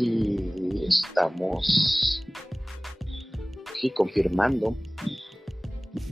Y estamos aquí confirmando.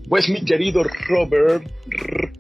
Pues mi querido Robert,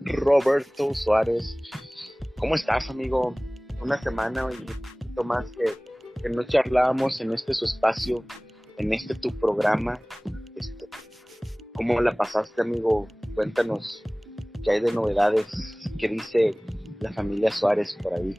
Roberto Suárez, ¿cómo estás amigo? Una semana y un poquito más que, que no charlábamos en este su espacio, en este tu programa. Este, ¿Cómo la pasaste amigo? Cuéntanos qué hay de novedades, qué dice la familia Suárez por ahí.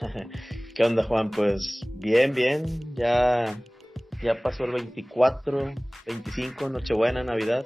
¿Qué onda, Juan? Pues bien, bien. Ya, ya pasó el 24, 25, Nochebuena, Navidad.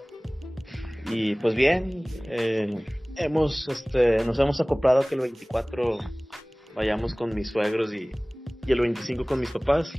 Y pues bien, eh, hemos, este, nos hemos acoplado que el 24 vayamos con mis suegros y, y el 25 con mis papás.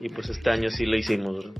Y pues este año sí lo hicimos.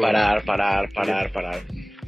Parar, parar, parar, parar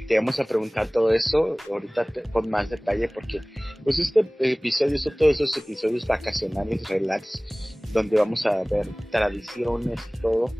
te vamos a preguntar todo eso ahorita con más detalle porque pues este episodio son todos esos episodios vacacionales relax donde vamos a ver tradiciones y todo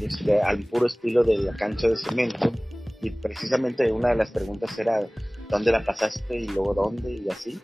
este al puro estilo de la cancha de cemento. Y precisamente una de las preguntas era dónde la pasaste y luego dónde y así.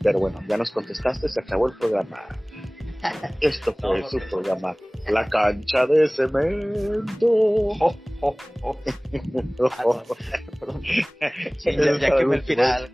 Pero bueno ya nos contestaste se acabó el programa esto fue su programa la cancha de cemento. Oh, oh, oh. ya el final.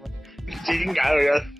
Chingado, ya.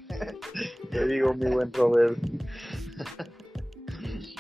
Te digo, mi buen Robert.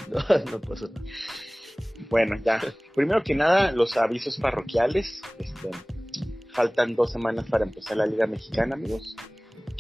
no, no pasa nada. Bueno, ya. Primero que nada, los avisos parroquiales. Este, faltan dos semanas para empezar la Liga Mexicana, amigos.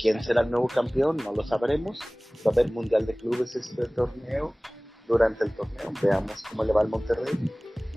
¿Quién será el nuevo campeón? No lo sabremos. Va a haber Mundial de Clubes este torneo durante el torneo. Veamos cómo le va al Monterrey.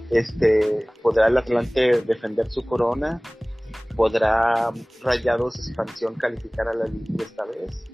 Este, ¿Podrá el Atlante defender su corona? ¿Podrá Rayados Expansión calificar a la liga esta vez?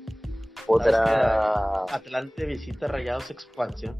¿Podrá... Atlante visita Rayados Expansión,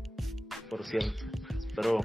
por cierto. Espero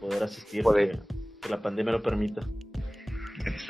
poder asistir, poder. Que, la pandemia lo permita.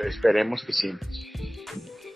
Esperemos que sí.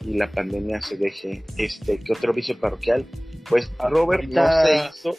Y la pandemia se deje. Este, ¿qué otro vicio parroquial? Pues Robert no se hizo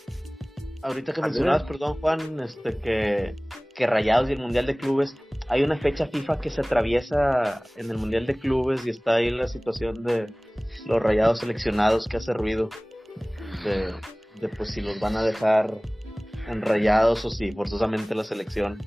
ahorita que mencionabas, perdón Juan, este que, que Rayados y el Mundial de Clubes, hay una fecha FIFA que se atraviesa en el Mundial de Clubes y está ahí la situación de los Rayados seleccionados que hace ruido de, de pues si los van a dejar enrayados o si forzosamente la selección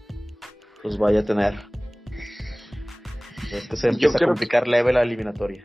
los vaya a tener. Este se empieza a complicar leve la eliminatoria.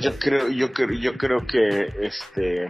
Yo creo, yo creo, yo creo que este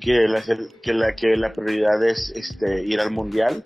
que la, que la que la prioridad es este ir al mundial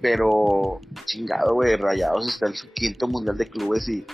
pero chingado güey rayados está en su quinto mundial de clubes y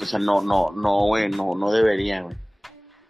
o sea no no no güey no no debería güey.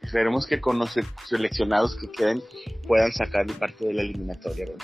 Esperemos que con los seleccionados que queden puedan sacar parte de la eliminatoria güey.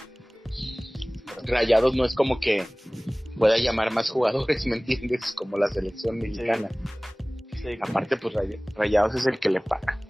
rayados no es como que pueda llamar más jugadores me entiendes como la selección mexicana aparte pues rayados es el que le paga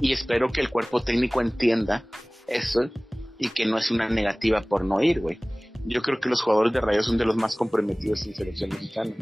y espero que el cuerpo técnico entienda eso y que no es una negativa por no ir, güey. Yo creo que los jugadores de Rayo son de los más comprometidos en selección mexicana.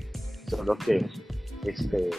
Solo que este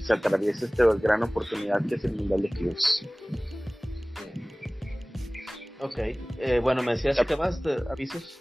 se atraviesa esta gran oportunidad que es el Mundial de Clubes. Ok, eh, bueno, me decías que más de avisos,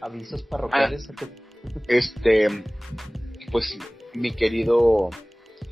avisos parroquiales. Ah, este, pues mi querido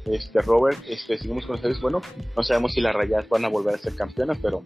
este Robert, este, seguimos con ustedes. Bueno, no sabemos si las rayas van a volver a ser campeonas, pero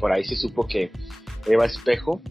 por ahí se supo que Eva Espejo.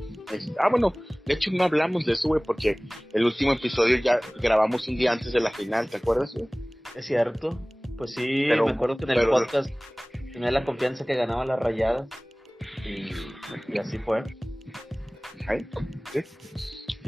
ah, bueno, de hecho no hablamos de eso, güey, porque el último episodio ya grabamos un día antes de la final, ¿te acuerdas, güey? Es cierto. Pues sí, me acuerdo que en el podcast tenía la confianza que ganaba las rayadas y, y así fue. ¿Sí?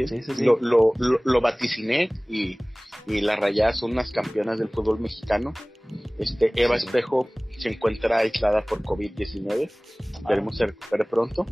Sí, sí, lo, lo, lo, vaticiné y y las Rayadas son unas campeonas del fútbol mexicano. Este, Eva Espejo se encuentra aislada por COVID-19. Esperemos se recupere pronto.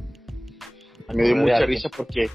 Me dio mucha risa porque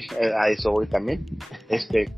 sí, a eso voy también. Este,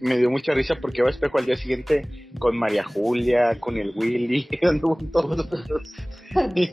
me dio mucha risa porque Eva Espejo al día siguiente con María Julia, con el Willy, anduvo todos. y,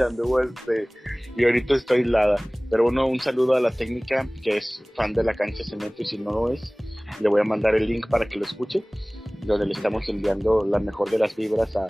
anduvo este, y ahorita estoy aislada. Pero bueno, un saludo a la técnica que es fan de la cancha cemento y si no lo es, le voy a mandar el link para que lo escuche, donde le estamos enviando la mejor de las vibras a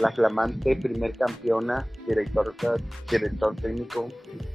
la flamante primer campeona, director, director técnico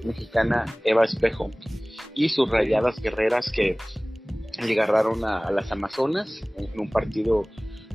mexicana Eva Espejo y sus rayadas guerreras que le agarraron a, las Amazonas en un partido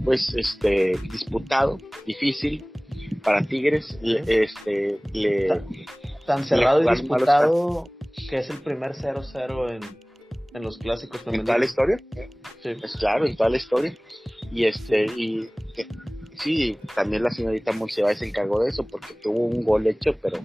pues este disputado, difícil, para Tigres, este, le... Tan, cerrado y disputado que es el primer 0-0 en, en los clásicos ¿En toda la historia? Sí. Es claro, en toda la historia. Y este, y sí, también la señorita Monsiváis se encargó de eso porque tuvo un gol hecho, pero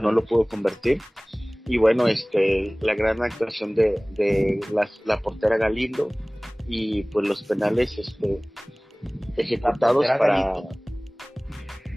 no lo pudo convertir. Y bueno, este, la gran actuación de, de la, la portera Galindo y pues los penales este, ejecutados para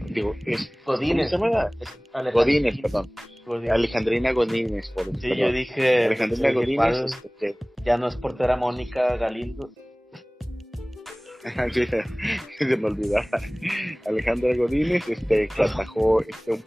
digo es Godínez se llama? Godínez perdón. Alejandrina Godínez por sí yo dije Alejandrina Godínez este, ya no es portera Mónica Galindo se me olvidaba. Alejandra Godínez este que atajó este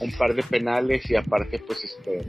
un, par de penales y aparte pues este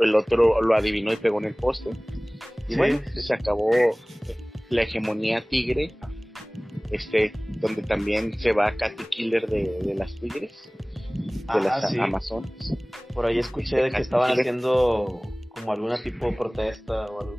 el otro lo adivinó y pegó en el poste. Y bueno se acabó la hegemonía tigre este donde también se va Katy Killer de, las tigres de ah, las Amazonas. Por ahí escuché de que estaban haciendo como alguna tipo de protesta o algo.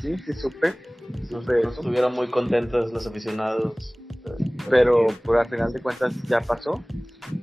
Sí sí supe no, estuvieron muy contentos los aficionados. Pero por al final de cuentas ya pasó.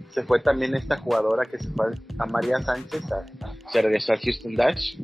Se fue también esta jugadora que se fue a María Sánchez a, se regresó a Houston Dash.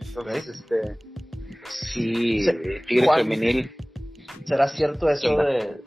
Entonces, este. Sí, Tigre Femenil. ¿Será cierto eso de,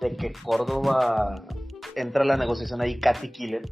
de, que Córdoba entra a la negociación ahí, Katy Killer?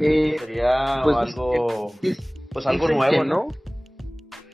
Eh, sería pues, algo. pues algo nuevo, ¿no?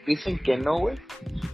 Dicen que no, güey,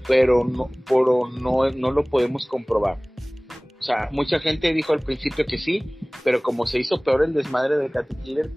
pero no, pero no, no lo podemos comprobar. O sea, mucha gente dijo al principio que sí, pero como se hizo peor el desmadre de Katy Killer,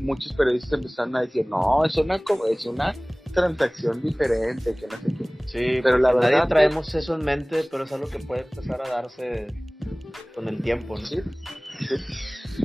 muchos periodistas empezaron a decir, no, es una, es una transacción diferente, que no sé qué. Sí, pero la verdad. Nadie traemos eso en mente, pero es algo que puede empezar a darse con el tiempo, ¿no? Sí,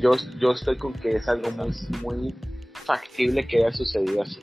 Yo, yo estoy con que es algo muy, muy factible que haya sucedido así.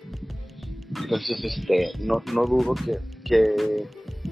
Entonces, este, no, no dudo que, que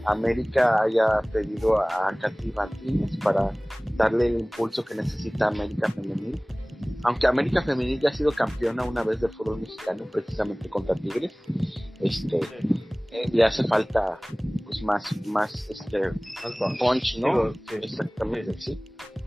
América haya pedido a, Katy Martínez para darle el impulso que necesita América Femenil. Aunque América Femenil ya ha sido campeona una vez de fútbol mexicano, precisamente contra Tigres, este, le hace falta pues más, más este punch, ¿no? Exactamente, sí.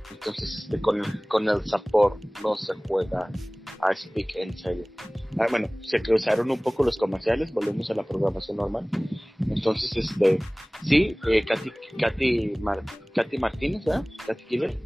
Entonces, este, con, con el sabor no se juega a Speak en serio. Ah, bueno, se cruzaron un poco los comerciales, volvemos a la programación normal. Entonces, este, sí, eh, Katy, Katy, Katy Martínez, ¿verdad? Katy Killer,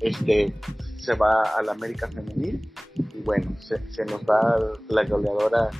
este, se va a la América Femenil y bueno, se, se nos va la goleadora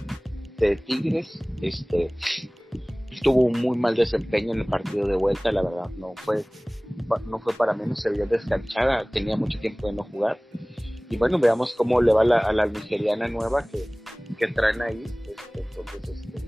de Tigres, este, tuvo un muy mal desempeño en el partido de vuelta, la verdad, no fue, no fue para menos, se vio descanchada, tenía mucho tiempo de no jugar y bueno, veamos cómo le va a la nigeriana nueva que, que traen ahí, este, este,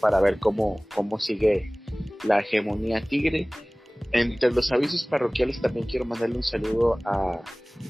para ver cómo, cómo sigue la hegemonía tigre. Entre los avisos parroquiales también quiero mandarle un saludo a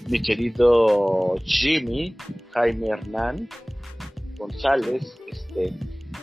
mi querido Jimmy, Jaime Hernán González, este,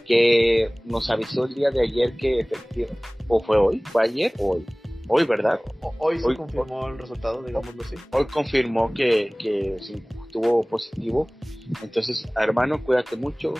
que nos avisó el día de ayer que efectivamente, o fue hoy, fue ayer o hoy, hoy, ¿verdad? hoy se confirmó el resultado, digámoslo así. Hoy confirmó que, que estuvo positivo. Entonces, hermano, cuídate mucho,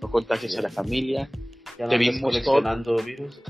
no contagies a la familia. Ya te vimos coleccionando virus.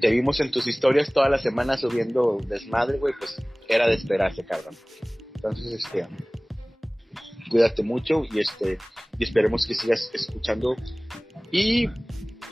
Te vimos en tus historias toda la semana subiendo desmadre, güey, pues era de esperarse, cabrón. Entonces, este, cuídate mucho y este, y esperemos que sigas escuchando. Y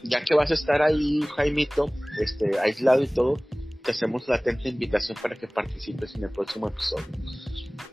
ya que vas a estar ahí, Jaimito, este, aislado y todo, te hacemos la atenta invitación para que participes en el próximo episodio.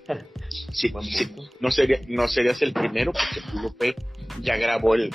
Sí, no, sería, no serías el primero porque Lupe ya grabó el,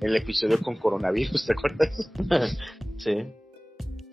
el, episodio con coronavirus, ¿te acuerdas? sí,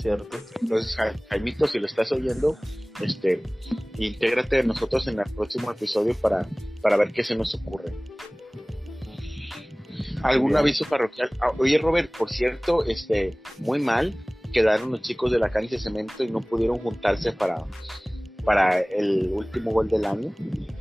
cierto. Entonces, Jaimito, si lo estás oyendo, este, intégrate de nosotros en el próximo episodio para, para ver qué se nos ocurre. ¿Algún aviso parroquial? Ah, oye, Robert, por cierto, este, muy mal, quedaron los chicos de la cancha de cemento y no pudieron juntarse para, para el último gol del año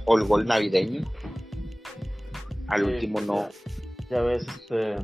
o el gol navideño. Al último no. Ya, ves, este,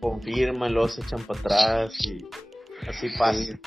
confirman, los echan para atrás y así pasa.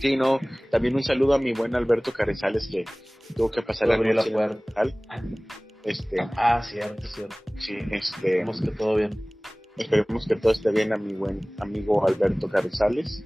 Sí. no, también un saludo a mi buen Alberto Carrizales que tuvo que pasar la la puerta. Este, ah, cierto, cierto. Sí, este. Esperemos que todo bien. Esperemos que todo esté bien a mi buen amigo Alberto Carrizales.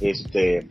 Este,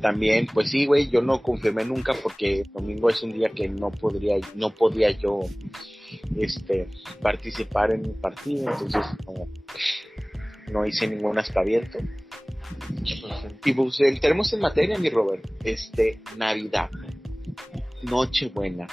también, pues sí, güey, yo no confirmé nunca porque domingo es un día que no podría, no podía yo, este, participar en mi partido, entonces no, hice ningún aspaviento. Y pues entremos en materia, mi Robert. Este, Navidad, Nochebuena,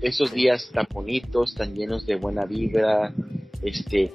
esos días tan bonitos, tan llenos de buena vibra, este,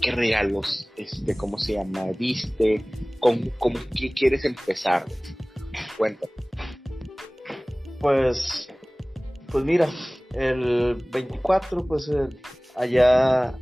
qué regalos, este, cómo se llama, viste, cómo, cómo qué quieres empezar, cuéntame. Pues, pues mira, el 24, pues eh, allá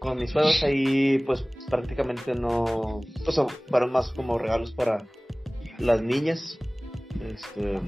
con mis suegros ahí, pues prácticamente no, pues fueron más como regalos para las niñas, este,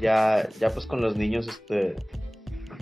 ya, ya pues con los niños, este,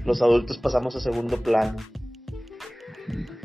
los adultos pasamos a segundo plano.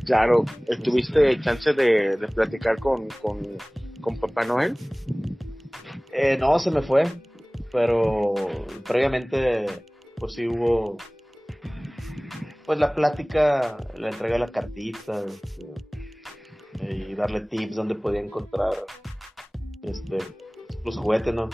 Claro, ¿tuviste chance de, platicar con, con, Papá Noel? Eh, no, se me fue, pero previamente pues sí hubo pues la plática, la entrega de la cartita este, y darle tips donde podía encontrar este los juguetes, ¿no?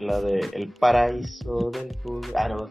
La de El Paraíso del Juguete. Ah, no,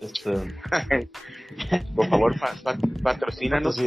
este, Por favor, patrocínanos.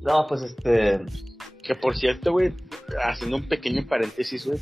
no, pues este. Que por cierto, güey, haciendo un pequeño paréntesis, güey.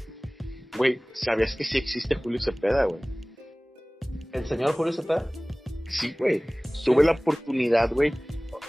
Güey, ¿sabías que sí existe Julio Cepeda, güey? ¿El señor Julio Cepeda? Sí, güey. Tuve la oportunidad, güey,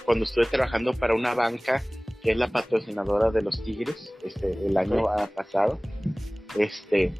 cuando estuve trabajando para una banca que es la patrocinadora de los Tigres, este, el año pasado. Este,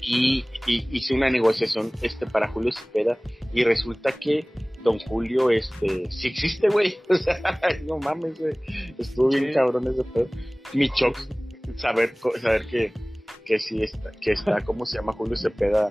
y, hice una negociación este para Julio Cepeda y resulta que Don Julio este sí existe, güey. O sea, no mames, güey. Estuvo bien cabrón ese pedo. Mi shock saber saber que que sí está que está cómo se llama Julio Cepeda.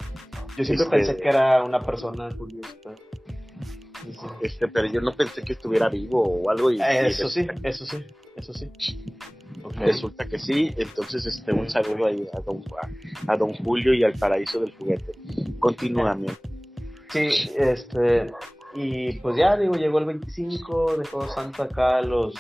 Yo siempre este, pensé que era una persona Julio Cepeda. Este, pero yo no pensé que estuviera vivo o algo. Y, eso sí, eso sí, eso sí. Resulta que sí, entonces este, un saludo ahí a don, a, don Julio y al paraíso del juguete. Continúa, Sí, este, y pues ya digo, llegó el 25, dejó Santa acá los,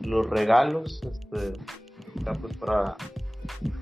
los regalos, este, acá pues para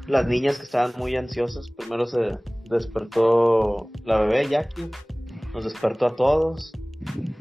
las niñas que estaban muy ansiosas. Primero se despertó la bebé Jackie, nos despertó a todos,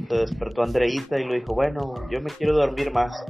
se despertó Andreita y lo dijo, bueno, yo me quiero dormir más.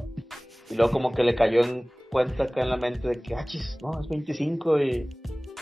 Y luego como que le cayó en cuenta acá en la mente de que, ah, no, es 25 y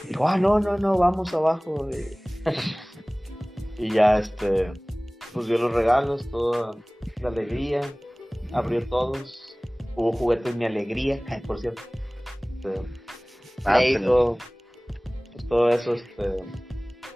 dijo, ah, no, no, no, vamos abajo. Y, ya, este, pues dio los regalos, toda la alegría, abrió todos, hubo juguetes mi alegría, por cierto. Este, ah, pues todo eso, este,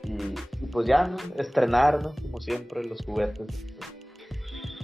y, pues ya, ¿no? Estrenar, ¿no? Como siempre, los juguetes.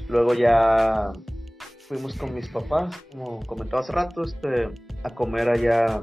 Luego ya fuimos con mis papás, como comentaba hace rato, este, a comer allá.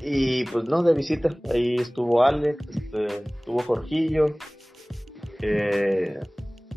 Y pues no, de visita. Ahí estuvo Alex, este, estuvo Jorgillo. Eh,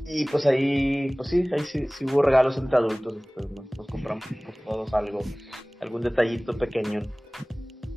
y pues ahí, pues sí, ahí sí, hubo regalos entre adultos. Este, nos, compramos todos algo, algún detallito pequeño.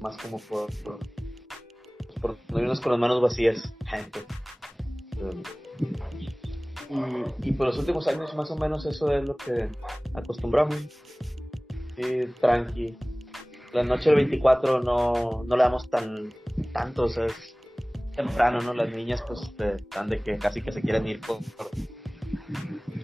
Más como por, por, por no irnos con las manos vacías. Gente. Y, por los últimos años más o menos eso es lo que acostumbramos. Sí, tranqui. La noche del 24 no, no le damos tan tanto, o sea, es temprano, ¿no? Las niñas pues este, están de que casi que se quieren ir por,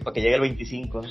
para que llegue el 25.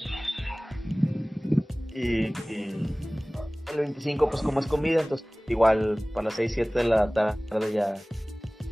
Y, y, el 25 pues como es comida, entonces igual para las 6, 7 de la tarde ya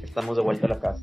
estamos de vuelta a la casa.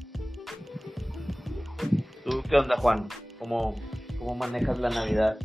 ¿Qué onda, Juan? ¿Cómo, cómo manejas la Navidad?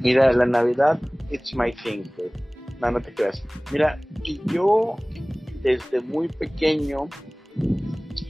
Mira, la Navidad, it's my thing, No, no te creas. Mira, yo desde muy pequeño,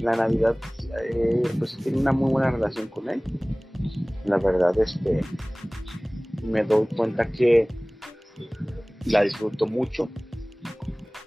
la Navidad, eh, pues tengo una muy buena relación con él. La verdad, este, me doy cuenta que la disfruto mucho.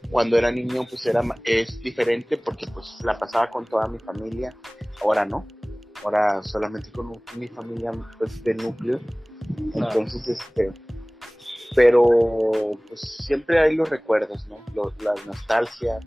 Cuando era niño, pues era, es diferente porque pues la pasaba con toda mi familia. Ahora no ahora solamente con mi familia pues, de núcleo. Entonces, este, pero pues siempre hay los recuerdos, ¿no? la nostalgia.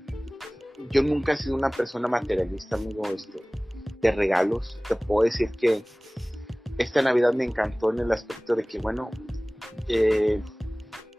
Yo nunca he sido una persona materialista, amigo, este, de regalos. Te puedo decir que esta Navidad me encantó en el aspecto de que, bueno, eh,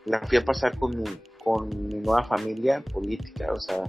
la fui a pasar con mi, con mi nueva familia política, o sea,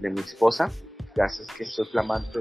de mi esposa, gracias que soy flamante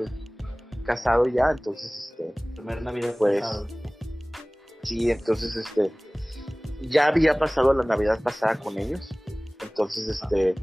casado ya, entonces, este... Primer Navidad pues. Sí, entonces, este, ya había pasado la Navidad pasada con ellos, entonces, este,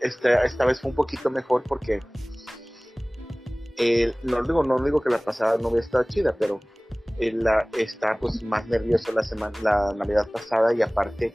esta, esta vez fue un poquito mejor porque, eh, no digo, no digo que la pasada no había estado chida, pero la, está pues más nervioso la semana, la Navidad pasada y aparte,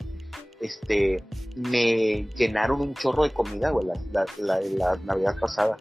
este, me llenaron un chorro de comida, güey, la, la, la, Navidad pasada.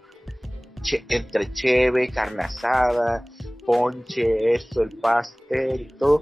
entre cheve, carne asada, ponche, esto, el pastel y todo.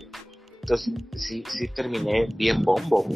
Entonces, sí, sí terminé bien bombo.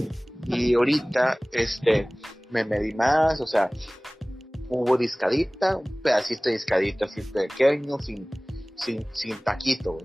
Y ahorita, este, me medí más, o sea, hubo discadita, un pedacito de discadita así pequeño, sin, sin, sin taquito,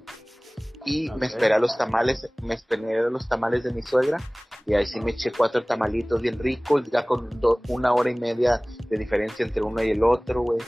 Y me esperé a los tamales, me esperé a los tamales de mi suegra, y ahí sí me eché cuatro tamalitos bien ricos, ya con una hora y media de diferencia entre uno y el otro, güey.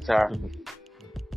O sea,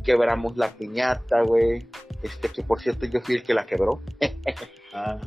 quebramos la piñata, güey. Este, que por cierto yo fui el que la quebró. ah,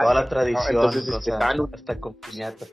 toda la tradición, entonces, este, hasta con piñata.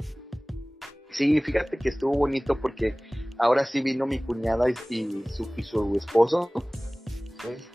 Sí, fíjate que estuvo bonito porque ahora sí vino mi cuñada y, su, y su esposo.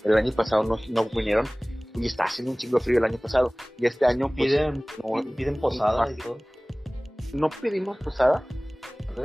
El año pasado no, no vinieron y está haciendo un chingo de frío el año pasado. Y este año pues, piden, no, piden posada y todo. No pedimos posada,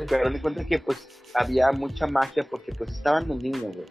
pero me cuenta que pues había mucha magia porque pues estaban los niños, güey.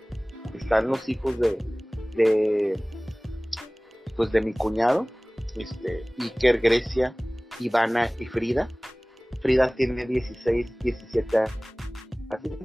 Están los hijos de, de pues de mi cuñado, este, Iker, Grecia, Ivana y Frida. Frida tiene 16, 17 años.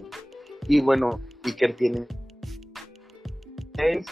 Y bueno, Iker tiene 6,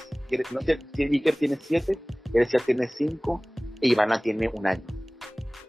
no, Iker tiene 7, Grecia tiene 5 e Ivana tiene un año.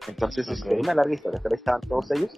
Entonces, es este, una larga historia, pero estaban todos ellos.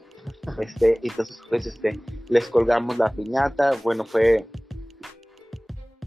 Este, entonces, pues, este, les colgamos la piñata. Bueno, fue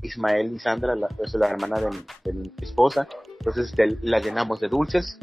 Ismael y Sandra, la, pues, la hermana de mi, esposa. Entonces, este, la llenamos de dulces.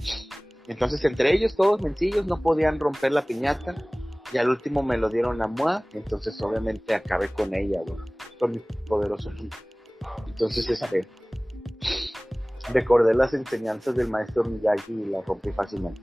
Entonces, entre ellos, todos mencillos, no podían romper la piñata. Y al último me lo dieron a Mua. Entonces, obviamente, acabé con ella, con mi poderoso Entonces, este, recordé las enseñanzas del maestro Miyagi y la rompí fácilmente.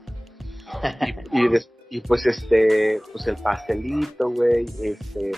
y, y, pues, este, pues el pastelito, güey, este,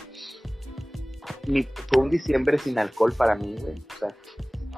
fue un diciembre sin alcohol para mí, güey. O sea,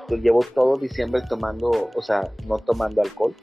yo llevo todo diciembre tomando, o sea, no tomando alcohol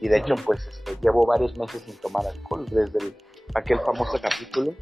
y de hecho, pues este, llevo varios meses sin tomar alcohol, desde aquel famoso capítulo.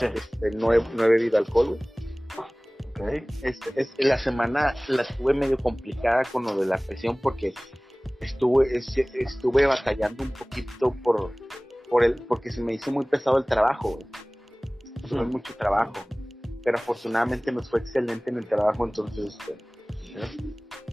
Este, no, he, no he bebido alcohol. Okay. Este, la semana la tuve medio complicada con lo de la presión porque estuve, estuve batallando un poquito por, por el, porque se me hizo muy pesado el trabajo. Tuve mucho trabajo. Pero afortunadamente me fue excelente en el trabajo, entonces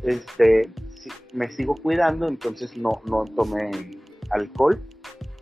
este, este me sigo cuidando, entonces no, no tomé alcohol,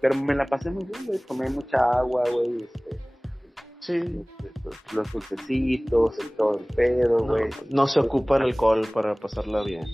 pero me la pasé muy bien, güey, tomé mucha agua, güey, este, sí. Este, los, dulcecitos, el todo el pedo, güey. No, se ocupa el alcohol para pasarla bien.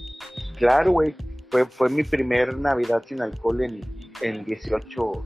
Claro, güey, fue, fue mi primer Navidad sin alcohol en, en 18,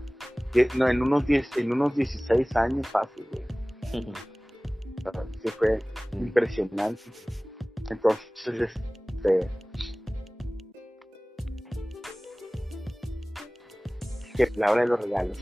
no, en unos, 10, en unos 16 años fácil, güey. sí, fue impresionante. Entonces, este que la hora de los regalos.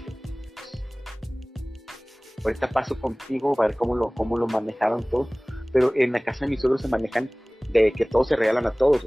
Ahorita paso contigo para ver cómo lo, cómo lo manejaron todos. Pero en la casa de mis suegros se manejan de que todos se regalan a todos,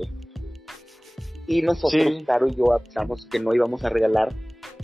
Y nosotros, claro, y yo avisamos que no íbamos a regalar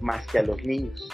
más que a los niños.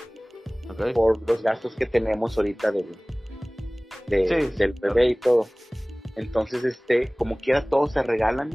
Por los gastos que tenemos ahorita del, del bebé y todo. Entonces, este, como quiera, todos se regalan,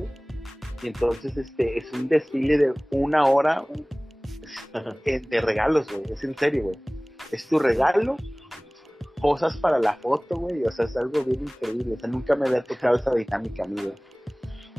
Y entonces, este, es un desfile de una hora, eh, de regalos, güey. Es en serio, güey. Es tu regalo, cosas para la foto, güey. O sea, es algo bien increíble. O sea, nunca me había tocado esa dinámica a güey.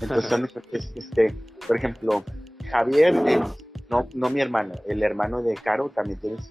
Entonces, este, por ejemplo, Javier, eh, no, no mi hermano, el hermano de Caro, también tienes,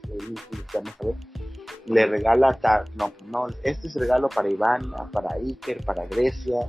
le regala, no, no, este es regalo para Iván, para Iker, para Grecia,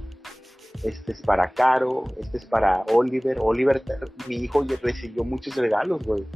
este es para Caro, este es para Oliver. Oliver, mi hijo recibió muchos regalos, güey.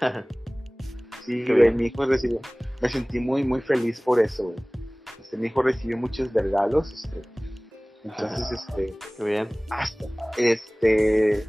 sí, güey, mi hijo recibió, me sentí muy, muy feliz por eso, güey. Este, mi hijo recibió muchos regalos, este, entonces, este, Qué bien. Hasta, este,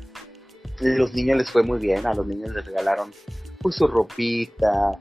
los niños les fue muy bien, a los niños les regalaron pues su ropita,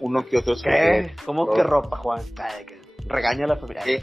uno que otros. ¿Qué? ¿Cómo que ropa, Juan? Regaña a la familia. Eh,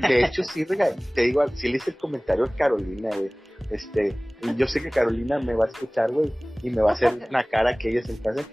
de hecho, sí, te digo, sí le hice el comentario a Carolina, güey. Este, yo sé que Carolina me va a escuchar, güey, y me va a hacer una cara que ella se pase,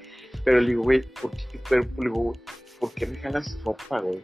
pero le digo, güey, ¿por qué, pero, le digo, ¿por qué regalas ropa, güey?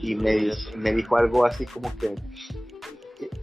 Y me, me dijo algo así como que,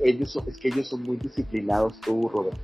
ellos es que ellos son muy disciplinados, tú, Robert.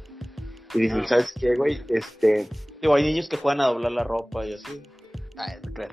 Y dicen, ah. ¿sabes qué, güey? Este... Digo, hay niños que juegan a doblar la ropa y así.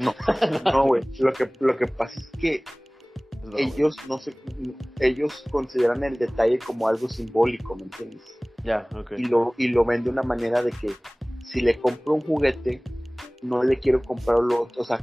no, no, güey. Lo que, lo que pasa es que ellos no se, ellos consideran el detalle como algo simbólico, ¿me entiendes? Ya, okay. Y lo, y lo ven de una manera de que si le compro un juguete, no le quiero comprar lo otro, o sea,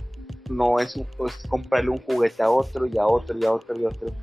no es, comprarle un juguete a otro y a otro y a otro y a otro.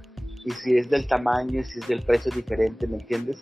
Y si es del tamaño, si es del precio diferente, ¿me entiendes?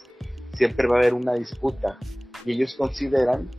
Siempre va a haber una disputa. Y ellos consideran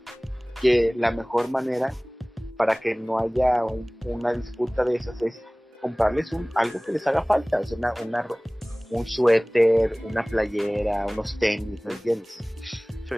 que la mejor manera para que no haya una disputa de esas es comprarles un, algo que les haga falta, es una, una, un suéter, una playera, unos tenis, ¿me entiendes? Sí.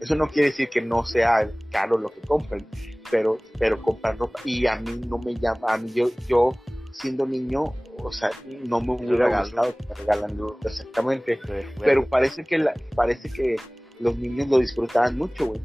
Eso no quiere decir que no sea caro lo que compren, pero, pero comprar ropa, y a mí no me llama, a mí yo, yo siendo niño, o sea, no me hubiera gustado que me regalan exactamente, pero parece que la, parece que los niños lo disfrutaban mucho, güey.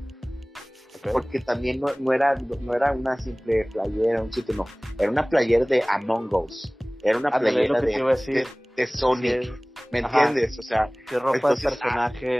Porque también no, era, no era una simple playera, un sitio, no, era una playera de Among Us, era una playera de, de, Sonic, ¿me entiendes? O sea, de ropa de personaje.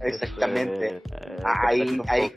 exactamente, este, eh, ahí, ahí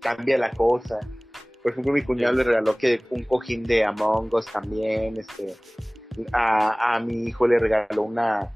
cambia la cosa. Por ejemplo, mi cuñado le regaló que un cojín de Among Us también, este, a, a mi hijo le regaló una,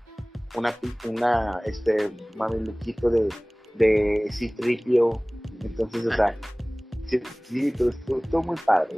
una, una, este, mameluquito de, de Citripio, entonces, o sea, sí, sí pero estuvo, muy padre.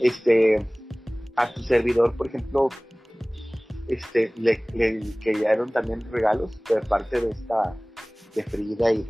Este, a tu servidor, por ejemplo, este, le, le también regalos de parte de esta, de Frida y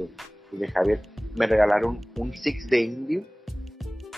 de, Javier. Me regalaron un Six de Indio,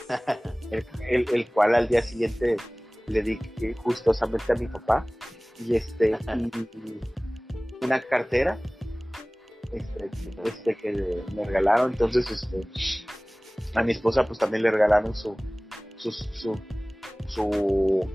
el, cual al día siguiente le di justosamente a mi papá. Y este, y una cartera este, este que me regalaron. Entonces, este, a mi esposa pues también le regalaron su, su, su, su,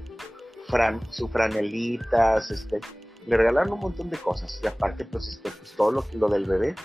fran, su franelitas, este, le regalaron un montón de cosas. Y aparte, pues, este, pues todo lo, lo del bebé,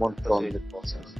montón de cosas.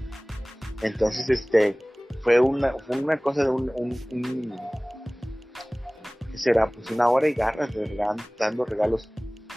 Entonces, este, fue una, fue una cosa de un, un, ¿qué será? Pues una hora y garras dando regalos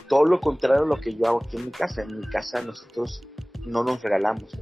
todo lo contrario a lo que yo hago aquí en mi casa. En mi casa nosotros no nos regalamos.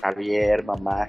Javier, mamá.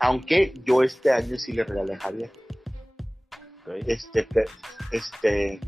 Aunque yo este año sí le regalé a Javier. Este, este,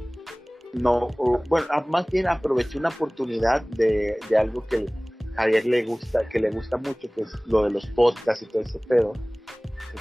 no, bueno, más bien aproveché una oportunidad de, de algo que Javier le gusta, que le gusta mucho, que es lo de los podcasts y todo ese pedo.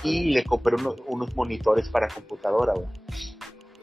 Y le compré unos, unos monitores para computadora, güey.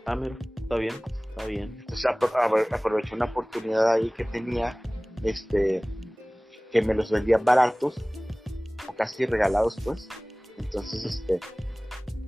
Ah, mira, está bien bien. Entonces aproveché una oportunidad ahí que tenía, este, que me los vendían baratos, o casi regalados pues. Entonces, este,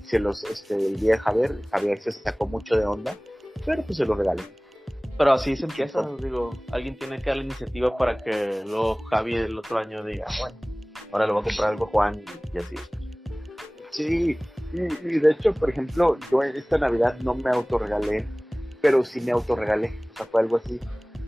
se los, este, el día de Javier, Javier se sacó mucho de onda, pero pues se los regalé. Pero así se empieza, digo, alguien tiene que dar la iniciativa para que luego Javier el otro año diga, bueno, ahora le voy a comprar algo a Juan y así. Sí, y, y, de hecho, por ejemplo, yo esta Navidad no me autorregalé pero sí me autorregalé, o sea, fue algo así.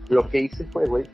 Lo que hice fue, güey,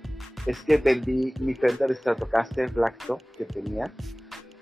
es que vendí mi Fender Stratocaster Black Top que tenía,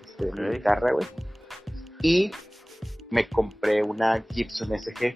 este, mi guitarra, güey, y me compré una Gibson SG.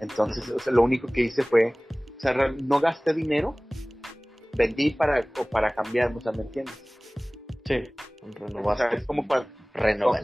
Entonces, o sea, lo único que hice fue, o sea, no gasté dinero, vendí para, o para cambiar, o sea, ¿me entiendes? Sí, renovar. O sea, es como cuando... Renovar.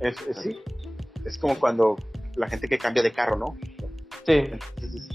Es, sí, es como cuando la gente que cambia de carro, ¿no? Sí.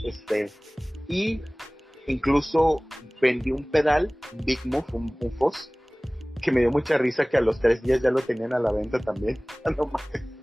este, y incluso vendí un pedal, Big Move, un, un Foss, que me dio mucha risa que a los tres días ya lo tenían a la venta también.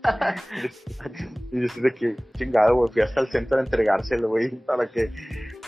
y yo de que chingado, güey, fui hasta el centro a entregárselo, para que,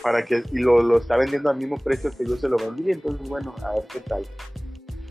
para que, y lo, lo está vendiendo al mismo precio que yo se lo vendí, entonces bueno, a ver qué tal.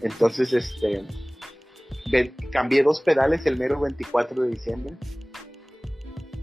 Entonces, este, cambié dos pedales el mero 24 de diciembre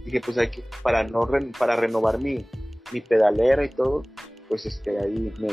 dije, pues hay que, para no para renovar mi, mi pedalera y todo, pues este, ahí me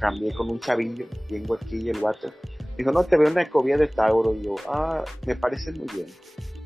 cambié con un chavillo, vengo aquí el water. Dijo, no, te veo una ecovía de Tauro. Y yo, ah, me parece muy bien.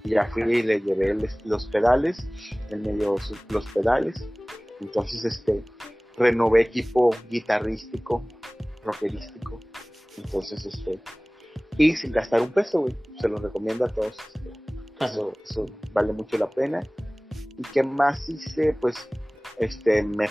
Y ya fui y le llevé los pedales, en medio los pedales. Entonces, este, renové equipo guitarrístico, rockerístico. Entonces, este, y sin gastar un peso, güey. Se lo recomiendo a todos. Este, eso, eso, vale mucho la pena. ¿Y qué más hice? Pues, este, me,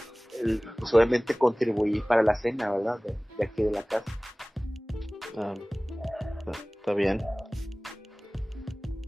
pues obviamente contribuí para la cena, ¿verdad? De, aquí de la casa. Ah, está bien.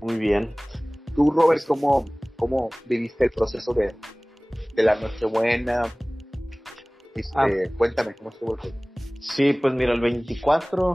Muy bien. Tú, Robert, ¿cómo, cómo viviste el proceso de, de la Nochebuena? Este, ah. Cuéntame, ¿cómo estuvo el Sí, pues mira, el 24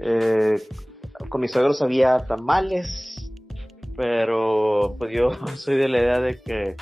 eh, con mis suegros había tamales, pero pues yo soy de la idea de que,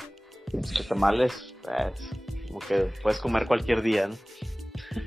pues, tamales, pues, como que puedes comer cualquier día, ¿no?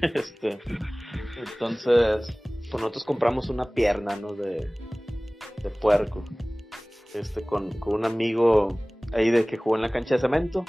este, entonces, pues nosotros compramos una pierna, ¿no? De, de puerco, este, con, con un amigo ahí de que jugó en la cancha de cemento,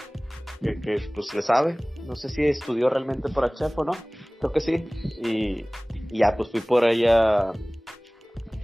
que, que, pues le sabe. No sé si estudió realmente para chef o no, creo que sí. Y, ya pues fui por allá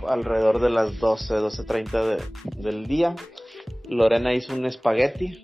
alrededor de las 12, 12.30 de, del día. Lorena hizo un espagueti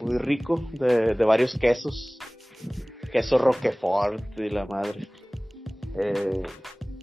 muy rico de, de varios quesos. Queso Roquefort y la madre. Eh,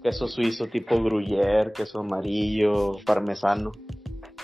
queso suizo tipo gruyère, queso amarillo, parmesano.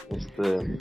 Este,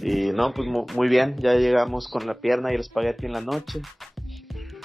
y no, pues muy bien, ya llegamos con la pierna y el espagueti en la noche.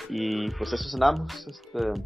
Y pues eso cenamos, este,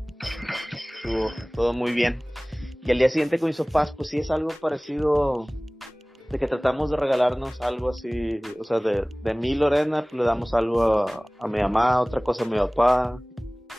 todo muy bien. Y al día siguiente con paz pues sí es algo parecido de que tratamos de regalarnos algo así, o sea, de, de mí Lorena pues, le damos algo a, a, mi mamá, otra cosa a mi papá,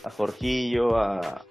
a Jorgillo, a,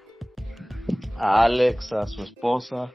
a Alex, a su esposa.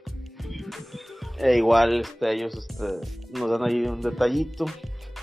E igual este, ellos este, nos dan ahí un detallito.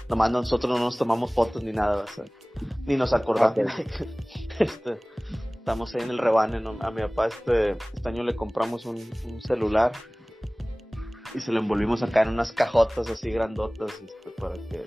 Nomás nosotros no nos tomamos fotos ni nada, ni nos acordamos. este, estamos ahí en el rebane. A mi papá este, este año le compramos un, celular y se lo envolvimos acá en unas cajotas así grandotas este, para que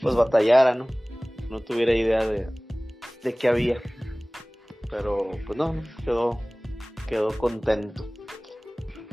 pues batallara, ¿no? No tuviera idea de, de qué había. Pero pues no, quedó, quedó contento.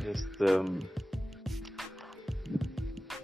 Este,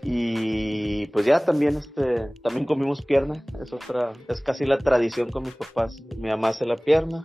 y pues ya también este también comimos pierna, es otra es casi la tradición con mis papás. Mi mamá hace la pierna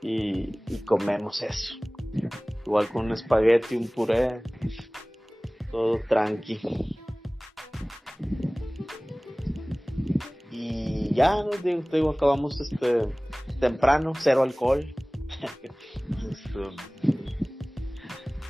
y, comemos eso. Igual con un espagueti, un puré, todo tranqui. Y ya, digo, digo, acabamos este temprano, cero alcohol. Este,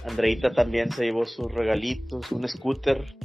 Andreita también se llevó sus regalitos, un scooter.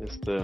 Este,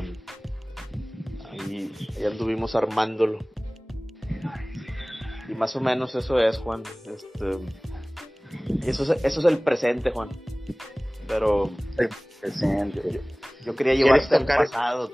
ahí, anduvimos armándolo. Y más o menos eso es, Juan. Este, eso es, eso es el presente, Juan. Pero. El presente. Yo, quería llevarte al pasado,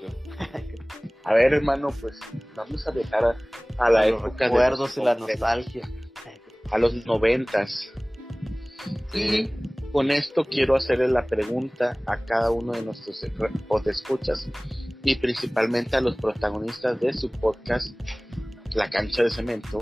A ver, hermano, pues vamos a dejar a, la los recuerdos y la nostalgia. A los noventas. Sí con esto quiero hacerle la pregunta a cada uno de nuestros escuchas y principalmente a los protagonistas de su podcast La cancha de cemento.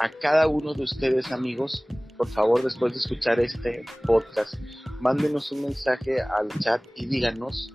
A cada uno de ustedes amigos, por favor después de escuchar este podcast, mándenos un mensaje al chat y díganos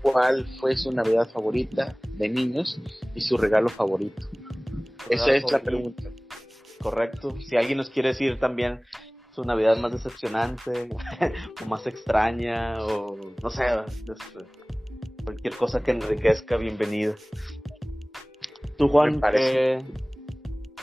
cuál fue su Navidad favorita de niños y su regalo favorito. Esa es la pregunta. Correcto. Si alguien nos quiere decir también su Navidad más decepcionante o más extraña o no sé, este, cualquier cosa que enriquezca, bienvenido. Tú, Juan, ¿qué,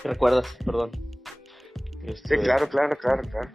recuerdas? Perdón. Este, sí, claro, claro, claro, claro.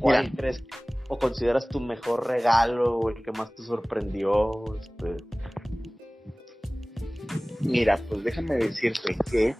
¿Cuál, crees o consideras tu mejor regalo o el que más te sorprendió? Este... Mira, pues déjame decirte que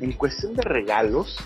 en cuestión de regalos,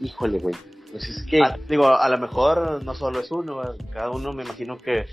híjole, güey. Pues es que. Ah, digo, a lo mejor no solo es uno, cada uno me imagino que,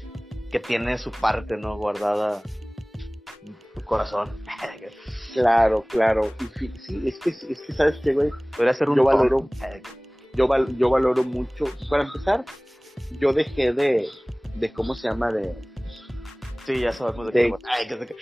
que tiene su parte, ¿no? Guardada en su corazón. claro, claro. Y sí, es que, es que ¿sabes qué, güey? Podría ser un. Yo valoro, yo, yo valoro mucho. Para empezar, yo dejé de. de ¿Cómo se llama? De. Sí, ya sabemos de, qué. Ay, que...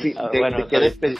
sí, ah, de, bueno, de,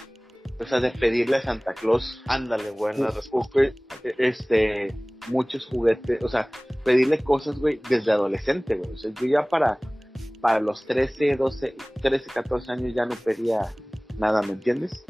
o sea, de pedirle a Santa Claus. Ándale, buena respuesta. Este, muchos juguetes, o sea, pedirle cosas, güey, desde adolescente, güey. O sea, yo ya para, para los 13, 12, 13, 14 años ya no pedía nada, ¿me entiendes?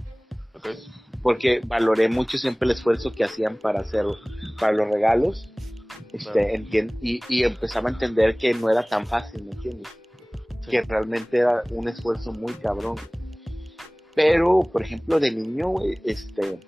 Okay. Porque valoré mucho siempre el esfuerzo que hacían para hacer, para los regalos. Este, y, y empezaba a entender que no era tan fácil, ¿me entiendes? Que realmente era un esfuerzo muy cabrón. Pero, por ejemplo, de niño, este,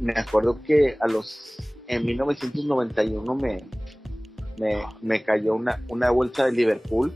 me acuerdo que a los, en 1991 me, me, me cayó una, una bolsa de Liverpool,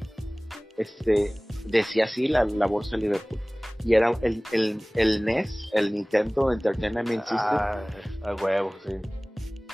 este, decía así la, la bolsa de Liverpool, y era el, el, el NES, el Nintendo Entertainment System. Ah, a huevo, sí.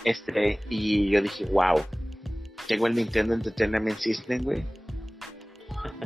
Este, y yo dije, wow, tengo el Nintendo Entertainment System, güey.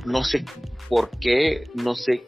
No sé por qué, no sé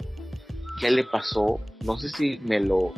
qué le pasó. No sé si me lo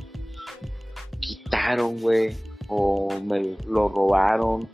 quitaron, güey, o me lo robaron.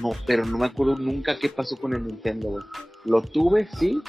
No, pero no me acuerdo nunca qué pasó con el Nintendo, güey. Lo tuve, sí.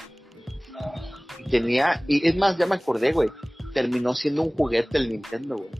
Tenía, y es más, ya me acordé, güey. Terminó siendo un juguete el Nintendo, güey.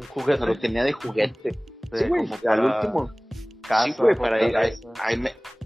Un juguete. Lo tenía de juguete. Sí, güey, al último. sí, güey, para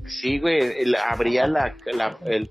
sí, güey, abría la, la el,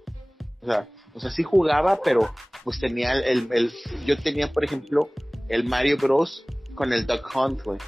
o sea, o sea, sí jugaba, pero pues tenía el, el, yo tenía, por ejemplo, el Mario Bros con el Duck Hunt, güey.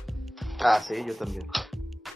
Ah, sí, yo también.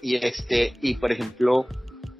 Y este, y por ejemplo,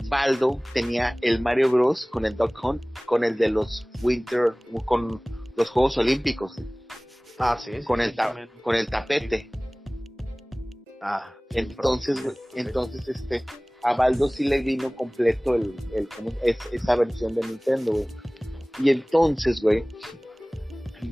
Baldo tenía el Mario Bros con el Duck Hunt, con el de los Winter, con los Juegos Olímpicos. Ah, sí. con el con el tapete. Ah. entonces, entonces este, a Baldo sí le vino completo el, el es, esa versión de Nintendo, güey. Y entonces, güey,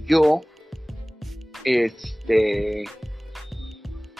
yo, este,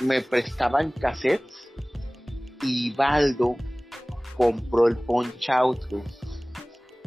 me prestaban cassettes y Baldo compró el Punch Out, güey.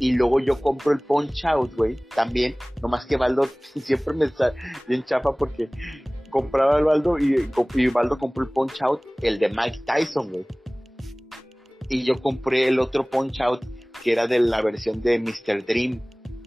Y luego yo compro el Punch Out, güey, también, nomás que Baldo siempre me está bien chapa porque compraba el Baldo y, y Baldo compró el Punch Out, el de Mike Tyson, güey. Y yo compré el otro Punch Out que era de la versión de Mr. Dream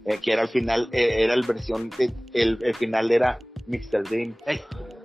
eh, que era al final, eh, era el versión, de, el, el, final era Mr. Dream,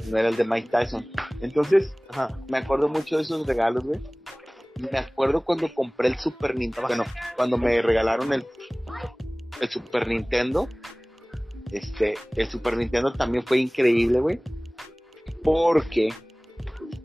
no era el de Mike Tyson. Entonces, me acuerdo mucho de esos regalos, güey. Me acuerdo cuando compré el Super Nintendo, bueno, cuando me regalaron el, el Super Nintendo, este, el Super Nintendo también fue increíble, güey, porque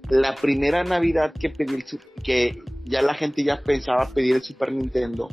la primera Navidad que pedí el, que ya la gente ya pensaba pedir el Super Nintendo,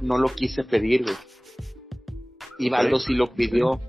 no lo quise pedir, güey y Baldo sí lo pidió.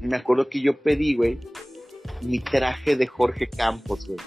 Me acuerdo que yo pedí, güey, mi traje de Jorge Campos, güey.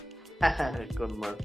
con más.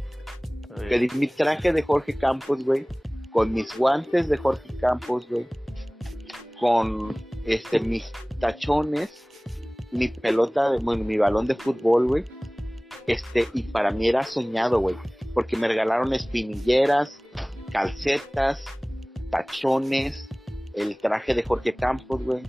Pedí mi traje de Jorge Campos, güey. Con mis guantes de Jorge Campos, güey. Con este mis tachones, mi pelota, de, bueno, mi balón de fútbol, güey. Este, y para mí era soñado, güey. Porque me regalaron espinilleras, calcetas, tachones, el traje de Jorge Campos, güey.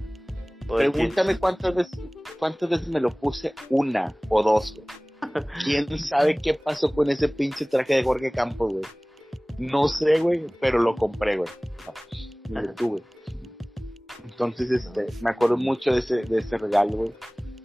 Pregúntame cuántas veces, cuántas veces me lo puse, una o dos, güey. ¿Quién sabe qué pasó con ese pinche traje de Jorge Campos, güey? No sé, güey, pero lo compré, güey. lo tuve. Entonces, este, me acuerdo mucho de ese, de ese regalo, güey.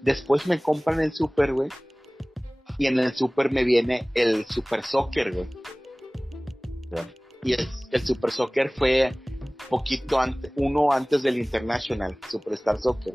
Después me compran el super, güey. Y en el super me viene el super soccer, güey. Y el, el super soccer fue poquito antes, uno antes del International, Superstar Soccer,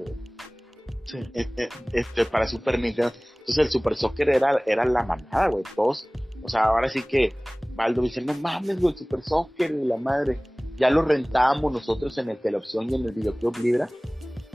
Sí. Este, este, para Super Nintendo. Entonces el Super Soccer era, era la manada, güey. Todos, o sea, ahora sí que Baldo dice, no mames, güey, Super Soccer y la madre. Ya lo rentábamos nosotros en el Teleopción y en el Videoclub Libra.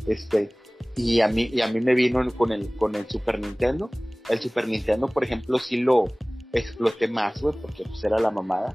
Este, y a mí, y a mí me vino con el, con el Super Nintendo. El Super Nintendo, por ejemplo, sí lo exploté más, güey, porque pues era la mamada.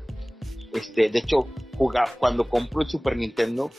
Este, de hecho, jugaba, cuando compro el Super Nintendo,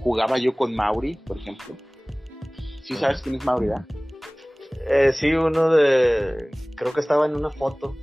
jugaba yo con Mauri, por ejemplo. ¿Sí sabes quién es Mauri, verdad? Eh, sí, uno de. Creo que estaba en una foto.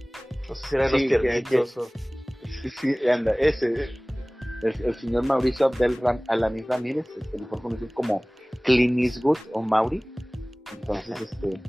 No sé si era de los tiernitos o... Sí, sí, anda, ese. El, señor Mauricio Abdel Ram, Alanis Ramírez, este, mejor conocido como Clint Eastwood o Mauri. Entonces, este.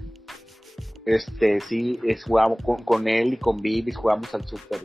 Este, sí, es, jugamos con, con él y con Vivis, jugamos al Super.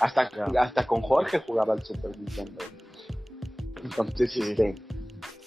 Hasta, hasta con Jorge jugaba al Super Nintendo. Entonces, este,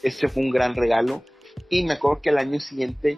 este fue un gran regalo. Y me acuerdo que el año siguiente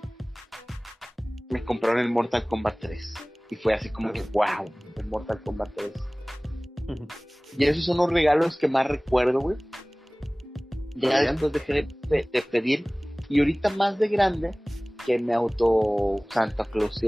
me compraron el Mortal Kombat 3. Y fue así como que, wow, el Mortal Kombat 3. y esos son los regalos que más recuerdo, güey. Ya después dejé de, pedir. Y ahorita más de grande, que me auto Santa Claus,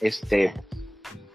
este,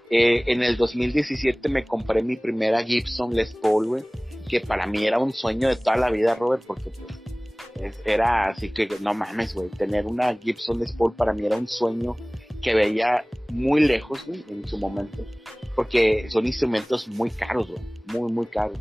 eh, en el 2017 me compré mi primera Gibson Les Paul, güey, que para mí era un sueño de toda la vida, Robert, porque pues, era así que, no mames, güey, tener una Gibson Les Paul para mí era un sueño que veía muy lejos, güey, en su momento, porque son instrumentos muy caros, güey, muy, muy caros.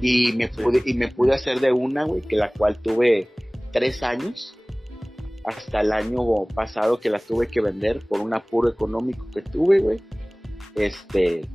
Y me pude, y me pude hacer de una, güey, que la cual tuve tres años hasta el año pasado que la tuve que vender por un apuro económico que tuve, güey. Este,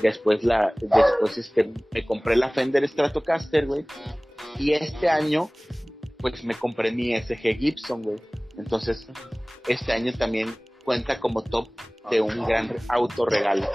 después la, después este, me compré la Fender Stratocaster, güey. Y este año, pues me compré mi SG Gibson, güey. Entonces, este año también cuenta como top de un gran auto regalo.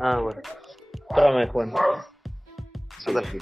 Ah, bueno. Espérame, Juan.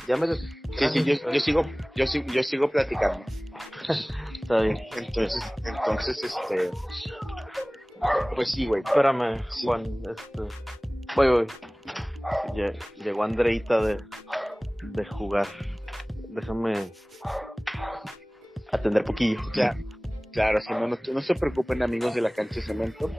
Ya me... sí, sí, yo, yo, sigo, yo, yo sigo platicando. Está bien. Entonces, entonces, este, pues sí, güey. Espérame, Juan, este, voy, voy. Llegó Andreita de, de jugar. Déjame atender poquillo. Ya, claro, si no, no, no se preocupen amigos de la cancha de cemento.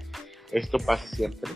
Esto pasa siempre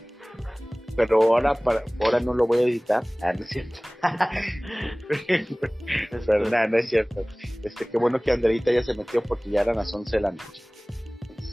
pero ahora para, ahora no lo voy a editar. Ah, no es cierto. pero nada, no es cierto. Este, qué bueno que Andreita ya se metió porque ya eran las 11 de la noche.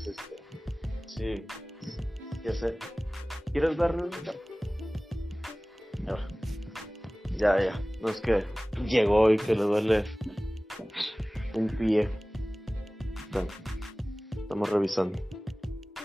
este... Sí, ya sé. ¿Quieres verlo? Ya, ya. No es que llegó y que le duele un pie. estamos revisando.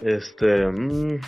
Este. Mmm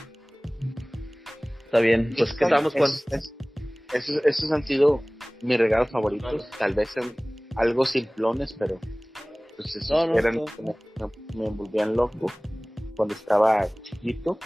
Está bien, pues ¿qué estamos con? esos, han sido mis regalos favoritos, tal vez en algo simplones, pero pues esos eran me, envolvían loco cuando estaba chiquito.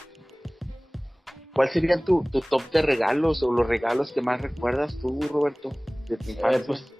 ¿Cuál sería tu, top de regalos o los regalos que más recuerdas tú, Roberto, de tu eh, pues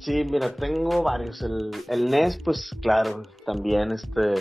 sí, mira, tengo varios. El, el NES, pues claro, también este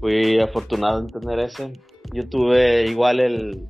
fui afortunado en tener ese. Yo tuve igual el,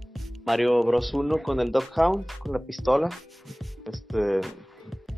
Mario Bros 1 con el Dog Hound, con la pistola. Este,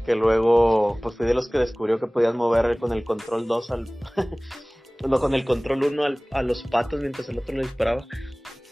que luego, pues fui de los que descubrió que podías mover con el control 2 al. no, con el control 1 a los patos mientras el otro le disparaba.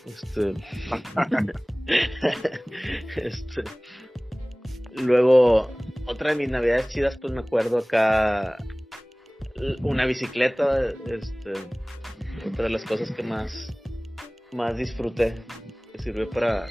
Este. este. Luego, otra de mis navidades chidas, pues me acuerdo acá. Una bicicleta, este. Otra de las cosas que más. Más disfruté sirvió para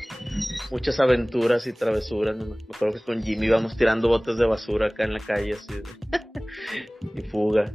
muchas aventuras y travesuras. Me acuerdo que con Jimmy íbamos tirando botes de basura acá en la calle, así y fuga.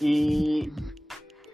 Y,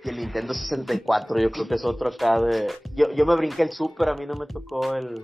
el Nintendo 64, yo creo que es otro acá de. Yo, yo me brinqué el Super, a mí no me tocó el.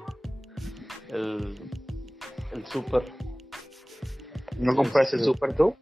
El, el Super. ¿No compraste el este, Super tú?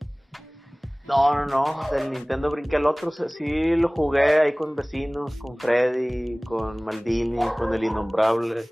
No, no, no, del Nintendo brinqué al otro, sí lo jugué ahí con vecinos, con Freddy, con Maldini, con el Innombrable.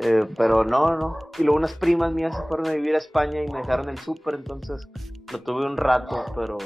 Eh, pero no, no. Y luego unas primas mías se fueron a vivir a España y me dejaron el Super, entonces lo tuve un rato, pero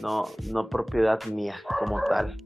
no, no propiedad mía como tal.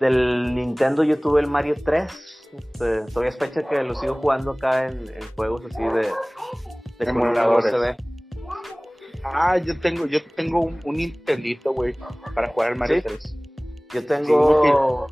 Del Nintendo yo tuve el Mario 3. Este, todavía es fecha que lo sigo jugando acá en juegos así de, de Ah, yo tengo, yo tengo un, un Nintendito, güey, para jugar al Mario 3. Yo tengo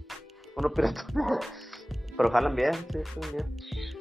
uno pirata. Pero jalan bien, sí, bien.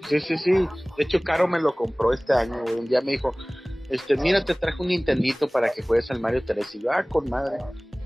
Sí, sí, sí. De hecho, Caro me lo compró este año, güey. Un día me dijo, este, mira, te traje un Nintendito para que juegues al Mario 3. Y yo, ah, con madre.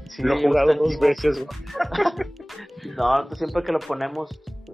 Sí, lo he jugado dos veces, güey. no, siempre que lo ponemos,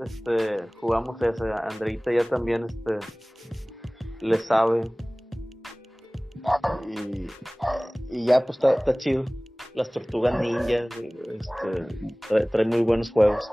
este, jugamos ese. Andreita ya también, este, le sabe. Y, ya, pues está, chido. Las tortugas ninjas, este, trae, muy buenos juegos.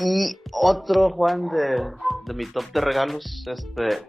Y otro, Juan, de, de mi top de regalos, este,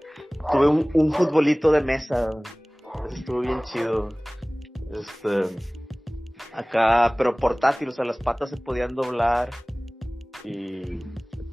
tuve un, un futbolito de mesa. Estuvo bien chido. Este, acá, pero portátil, o sea, las patas se podían doblar y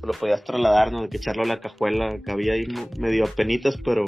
lo podías trasladar, ¿no? De que echarlo a la cajuela, que había ahí medio penitas, pero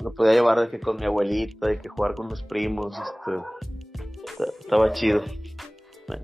lo podía llevar de que con mi abuelita, de que jugar con los primos, este, estaba chido.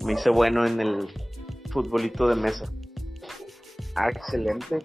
Me hice bueno en el futbolito de mesa. Ah, excelente.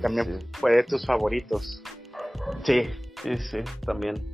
también fue de tus favoritos. Sí, sí, sí, también.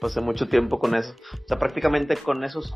Pasé mucho tiempo con eso. O sea, prácticamente con esos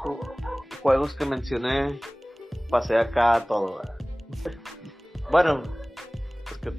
juegos que mencioné, pasé acá todo. Bueno, es que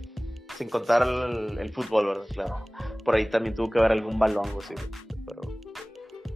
sin contar el, fútbol, ¿verdad? Claro. Por ahí también tuvo que haber algún balón o así. Pero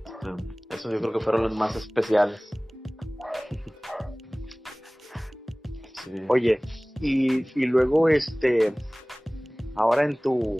este, esos yo creo que fueron los más especiales. Oye, y, y luego este, ahora en tu,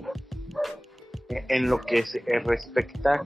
en lo que se respecta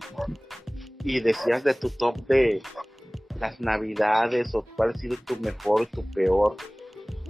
y decías de tu top de las navidades o cuál ha sido tu mejor, tu peor,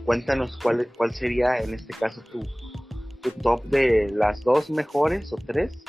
cuéntanos cuál, cuál sería en este caso tu, tu top de las dos mejores o tres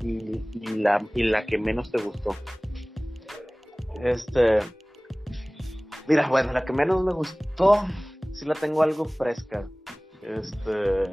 y, la, y la que menos te gustó. Este, mira, bueno, la que menos me gustó, sí la tengo algo fresca. Este,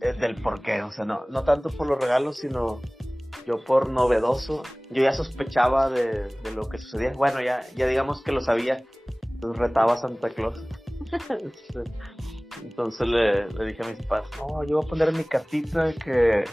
es del porqué, o sea, no, no tanto por los regalos, sino yo por novedoso, yo ya sospechaba de, de lo que sucedía. Bueno, ya, ya digamos que lo sabía, retaba a Santa Claus. Entonces le, le, dije a mis padres, no, yo voy a poner mi cartita que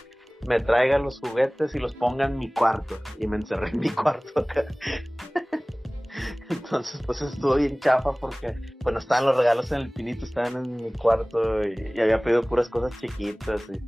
me traiga los juguetes y los ponga en mi cuarto. Y me encerré en mi cuarto acá. Entonces, pues estuvo bien chafa porque, bueno, estaban los regalos en el pinito, estaban en mi cuarto y, había pedido puras cosas chiquitas y,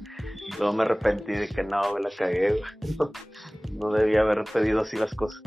luego me arrepentí de que no, me la cagué, no, no, debía haber pedido así las cosas.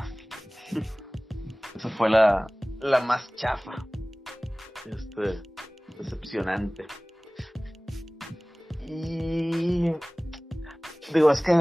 Esa fue la, la más chafa. Este, decepcionante. Y digo, es que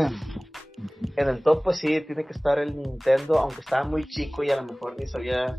en el top pues sí, tiene que estar el Nintendo, aunque estaba muy chico y a lo mejor ni sabía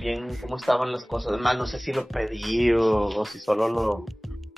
bien cómo estaban las cosas. Además, no sé si lo pedí o, si solo lo,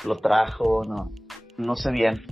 lo trajo, no, no sé bien.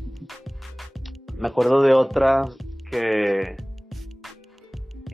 Me acuerdo de otra que,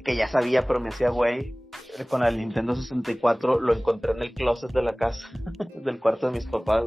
que ya sabía, pero me hacía güey. Con el Nintendo 64 lo encontré en el closet de la casa, del cuarto de mis papás.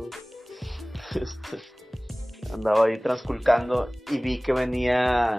Este, andaba ahí transculcando y vi que venía,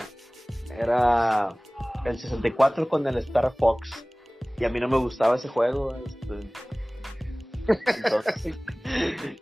era el 64 con el Star Fox y a mí no me gustaba ese juego. Este. Entonces,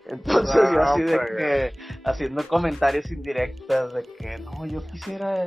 entonces yo así de que haciendo comentarios indirectas de que no, yo quisiera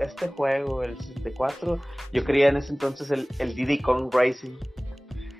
este juego, el 64. Yo quería en ese entonces el, el Diddy Kong Racing.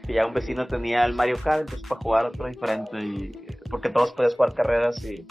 Que ya un vecino tenía el Mario Kart, entonces para jugar otro diferente. y Porque todos podías jugar carreras y,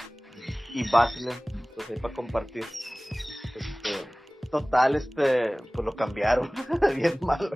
y Battle, pues ahí para compartir. Este, total, este, pues lo cambiaron, bien mal.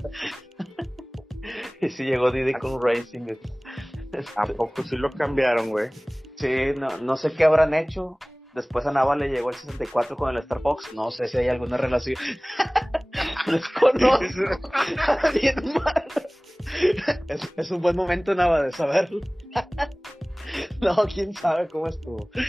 y si llegó Diddy con Racing. ¿A poco sí lo cambiaron, güey? Sí, no, no sé qué habrán hecho. Después a Nava le llegó el 64 con el Star Fox. No sé si hay alguna relación. Les conozco. bien mal. Es, es un buen momento, Nava, de saberlo. No, quién sabe cómo estuvo.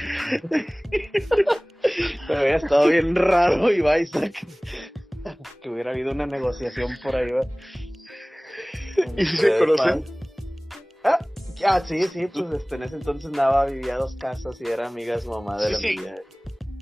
Pero había estado bien raro y Isaac. Que hubiera habido una negociación por ahí, ¿Y si se conocen? Ah, ah, sí, sí, pues este, en ese entonces Nava vivía dos casas y era amiga de su mamá de la sí.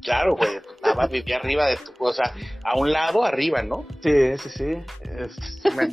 Claro, güey. Nava vivía arriba de tu, o sea, a un lado arriba, ¿no? Sí, sí, sí. Sí me,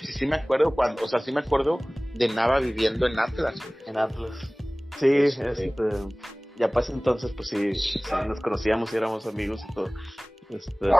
sí, me acuerdo cuando, o sea, sí me acuerdo de Nava viviendo en Atlas. En Atlas. Sí, este, ya ese entonces, pues sí, nos conocíamos y éramos amigos y todo. Este...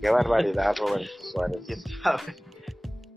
Qué barbaridad, Robert Suárez.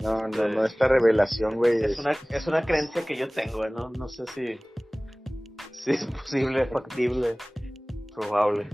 No, no, no, esta revelación, güey. Es, una, es una creencia que yo tengo, ¿no? No sé si Sí, es posible, factible, probable.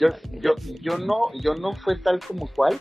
Yo, yo, yo no, yo no fue tal como cual,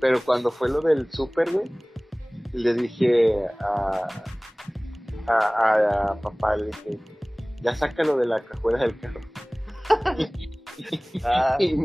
pero cuando fue lo del super, güey, le dije a, a, a, papá, le dije, ya sácalo de la cajuela del carro. ah. y,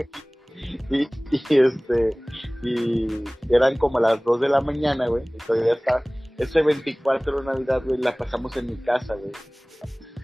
y, este, y eran como las 2 de la mañana, güey, y todavía está, ese 24 de Navidad, güey, la pasamos en mi casa, güey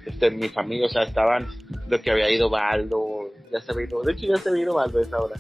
este, mi familia, o sea, estaban lo que había ido Baldo, ya se había ido, de hecho ya se había ido Baldo a esa hora,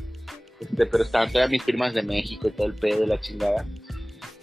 este, pero estaban todas mis firmas de México y todo el pedo de la chingada.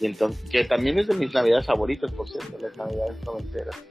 Y entonces, que también es de mis navidades favoritas, por cierto, las navidades noventeras.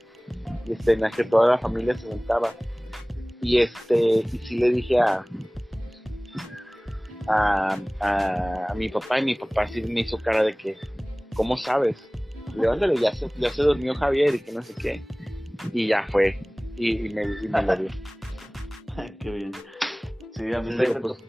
Y este, en la que toda la familia se juntaba. Y este, y sí le dije a, a, a, mi papá, y mi papá sí me hizo cara de que, ¿cómo sabes? Levántale, ya se, ya se durmió Javier y que no sé qué. Y ya fue. Y, me, y me lo dio. Qué bien. Sí, a mí me pues,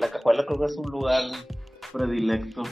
la cajuela creo que es un lugar predilecto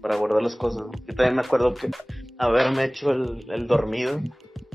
para guardar las cosas. Yo también me acuerdo que haberme hecho el, el dormido,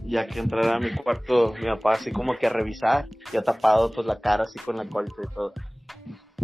ya que entrara a mi cuarto mi papá así como que a revisar, ya tapado pues la cara así con la colcha y todo.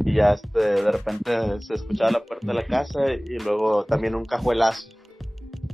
Y ya este, de repente se escuchaba la puerta de la casa y luego también un cajuelazo.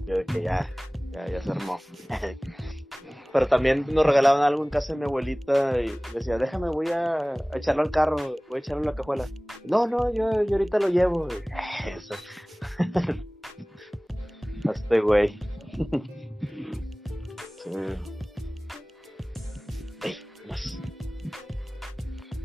Yo que ya, ya, ya se armó. pero también nos regalaban algo en casa de mi abuelita y decía, déjame, voy a, echarlo al carro, voy a echarlo en la cajuela. No, no, yo, yo ahorita lo llevo. Eso. este güey. Sí.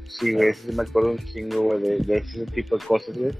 Sí, güey, sí me acuerdo un chingo, güey, de, ese tipo de cosas, güey.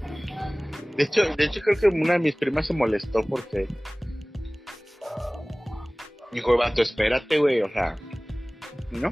De hecho, de hecho creo que una de mis primas se molestó porque Dijo, vato, espérate, güey, o sea, ¿no?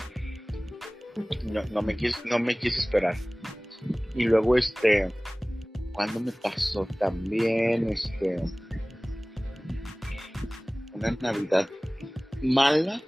No, no me quise, no me quise esperar. Y luego, este, cuando me pasó también, este, una Navidad mala.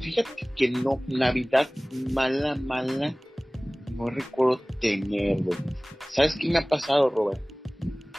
Fíjate que no, Navidad mala, mala, no recuerdo tener, güey. ¿Sabes qué me ha pasado, Robert?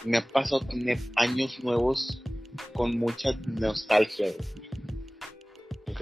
Me ha pasado tener años nuevos con mucha nostalgia. Ok.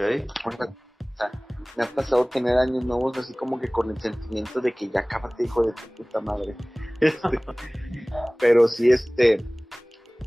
me ha pasado tener años nuevos así como que con el sentimiento de que ya cábate, hijo de tu puta madre. Este, pero si este,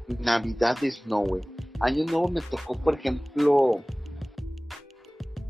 Navidades no, güey. Año nuevo me tocó, por ejemplo,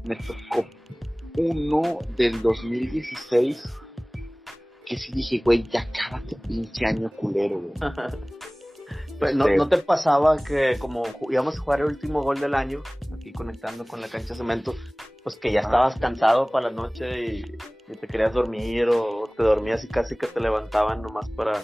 me tocó uno del 2016 que sí dije, güey, ya cábate pinche año culero, güey. Pues, ¿No, ¿No, te pasaba que como íbamos a jugar el último gol del año, aquí conectando con la cancha de cemento, pues que ya estabas cansado para la noche y, te querías dormir o te dormías y casi que te levantaban nomás para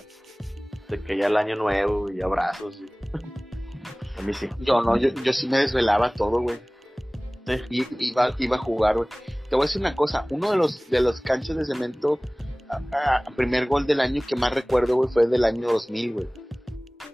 de que ya el año nuevo y abrazos? a mí sí. Yo no, yo, yo sí me desvelaba todo, güey. Sí. Y, iba, iba a jugar, güey. Te voy a decir una cosa, uno de los, de los canchos de cemento, a, primer gol del año que más recuerdo, güey, fue del año 2000, güey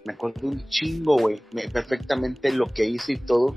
me acuerdo un chingo, güey, perfectamente lo que hice y todo.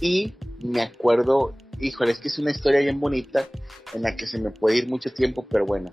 Y me acuerdo, híjole, es que es una historia bien bonita en la que se me puede ir mucho tiempo, pero bueno,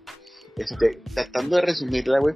este, tratando de resumirla, güey,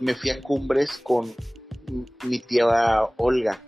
me fui a Cumbres con mi tía Olga.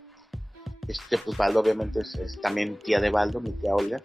Este, pues Baldo obviamente es, también tía de Baldo, mi tía Olga.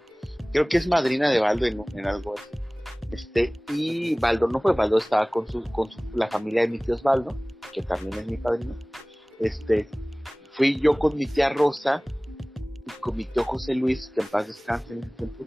Creo que es madrina de Baldo en, en algo así. Este, y Baldo no fue, Baldo estaba con su, con la familia de mi tío Osvaldo, que también es mi padrino. Este, fui yo con mi tía Rosa y con mi tío José Luis, que en paz descanse en ese tiempo,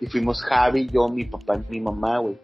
y fuimos Javi, yo, mi papá y mi mamá, güey,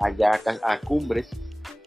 allá a, Cumbres,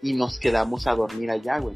y nos quedamos a dormir allá, güey.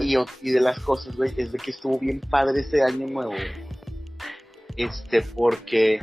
Y, y, de las cosas, güey, es de que estuvo bien padre ese año nuevo, Este, porque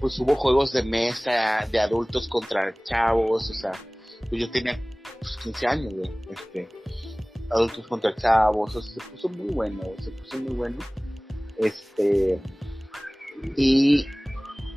pues hubo juegos de mesa de adultos contra chavos, o sea, pues yo tenía 15 pues, años, güey, este, adultos contra chavos, o sea, se puso muy bueno, se puso muy bueno, este, y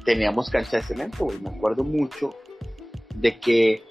teníamos cancha de cemento, güey, me acuerdo mucho de que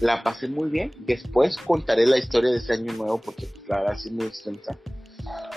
la pasé muy bien, después contaré la historia de ese año nuevo, porque pues, la verdad sí es muy extensa,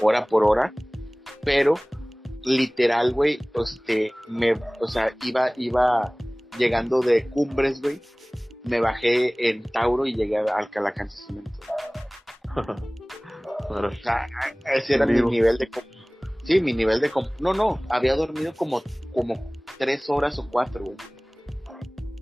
hora por hora, pero literal, güey, este, me, o sea, iba, iba llegando de cumbres, güey, me bajé en Tauro y llegué al Calacán Cemento. o sea, ese era mi nivel de sí, mi nivel de no, no, había dormido como, como tres horas o cuatro, güey.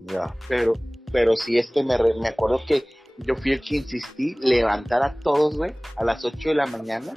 Ya. Pero, pero sí, este me, me acuerdo que yo fui el que insistí levantar a todos, güey, a las 8 de la mañana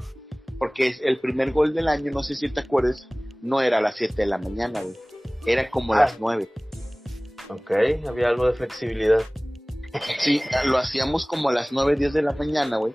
porque es el primer gol del año, no sé si te acuerdas, no era a las 7 de la mañana, güey. Era como a las 9. Ah. Ok, había algo de flexibilidad. Sí, lo hacíamos como a las 9, 10 de la mañana, güey,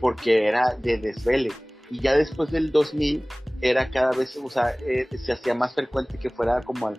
porque era de desvele. Y ya después del 2000 era cada vez, o sea, eh, se hacía más frecuente que fuera como,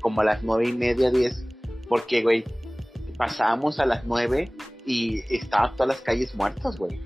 como a las 9 y media, 10, porque, güey, pasábamos a las 9 y estaban todas las calles muertas, güey.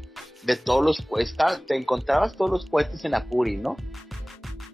De todos los puestos, te encontrabas todos los puestos en Apuri, ¿no?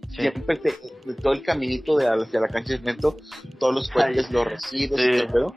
Siempre te, de todo el caminito de hacia la cancha de cemento, todos los puentes, los residuos y todo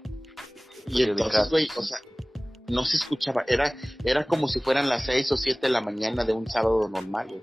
Y entonces, güey, o sea, no se escuchaba, era, era como si fueran las seis o siete de la mañana de un sábado normal, güey.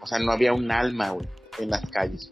O sea, no había un alma, güey, en las calles.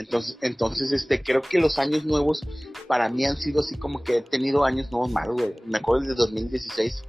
Entonces, entonces, este, creo que los años nuevos para mí han sido así como que he tenido años nuevos malos, güey. Me acuerdo de 2016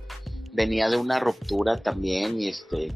venía de una ruptura también y este,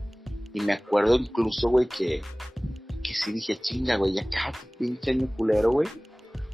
y me acuerdo incluso, güey, que, que sí dije, chinga, güey, ya cada pinche año culero, güey.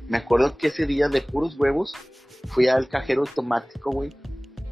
Me acuerdo que ese día de puros huevos fui al cajero automático, güey.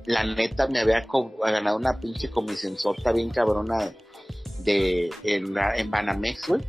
La neta me había ganado una pinche comisión sota bien cabrona de, en, en Banamex, güey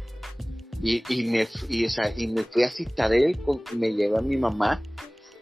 y, y, me, y, o y me fui a Citadel, con, me llevé a mi mamá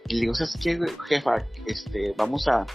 y le digo, ¿sabes qué, jefa? Este, vamos a,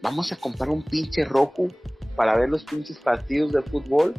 vamos a comprar un pinche Roku para ver los pinches partidos de fútbol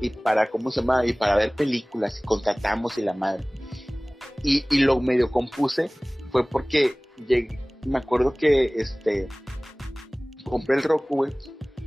y para, ¿cómo se llama? Y para ver películas y contratamos y la madre. Y, y lo medio compuse fue porque llegué, me acuerdo que, este, compré el Roku, güey,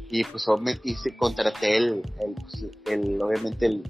y pues hice, contraté el, el, pues, el obviamente el,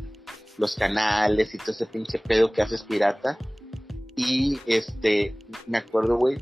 los canales y todo ese pinche pedo que haces pirata. Y este, me acuerdo, güey,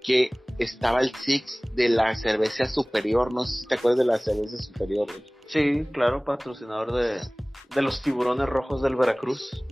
que estaba el Six de la cerveza superior. No sé si te acuerdas de la cerveza superior, güey. Sí, claro, patrocinador de, de los tiburones rojos del Veracruz.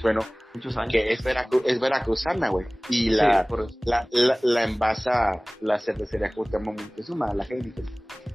Bueno, muchos años. Que es, es veracruzana, güey. Y la, la, la, envasa la cervecería Cuauhtémoc Montezuma, la gente.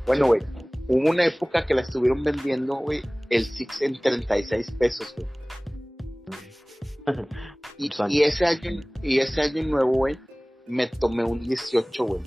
Bueno, güey, hubo una época que la estuvieron vendiendo, güey, el Six en 36 pesos, güey. y, ese año, y ese año nuevo, güey, me tomé un 18, güey.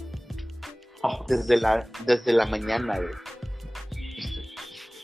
Oh. Desde la, desde la mañana, güey.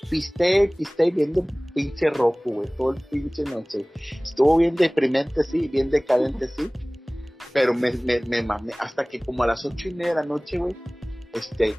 Piste, piste viendo pinche rojo, güey, todo el pinche noche. Estuvo bien deprimente, sí, bien decadente, sí. Pero me, me, me mamé hasta que como a las ocho y media de la noche, güey, este,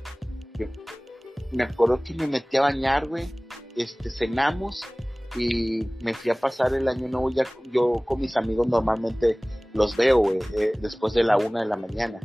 me acuerdo que me metí a bañar, güey, este, cenamos y me fui a pasar el año nuevo. Ya, yo con mis amigos normalmente los veo, güey, eh, después de la una de la mañana.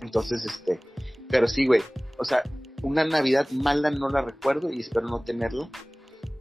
Entonces, este, pero sí, güey, o sea, una Navidad mala no la recuerdo y espero no tenerla,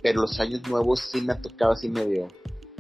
pero los años nuevos sí me ha tocado así medio,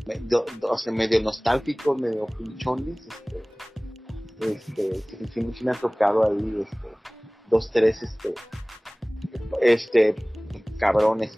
medio, o sea, medio nostálgico, medio pinchones, este, este, sí, sí, me ha tocado ahí, este, dos, tres, este, este, cabrones.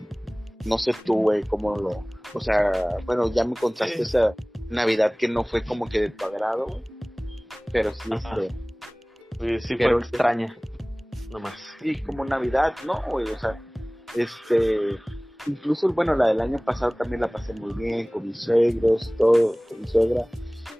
No sé tú, güey, cómo lo. O sea, bueno, ya me contaste esa Navidad que no fue como que de tu agrado, Pero sí, este. Sí, fue extraña. Nomás. Sí, como Navidad, ¿no, güey? O sea, este. Incluso, bueno, la del año pasado también la pasé muy bien con mis suegros, todo, con mi suegra.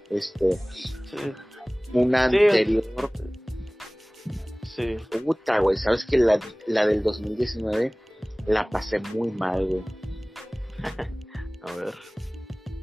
Este. Una anterior Sí. Puta, güey, sabes que la, la del 2019 la pasé muy mal, güey. A ver.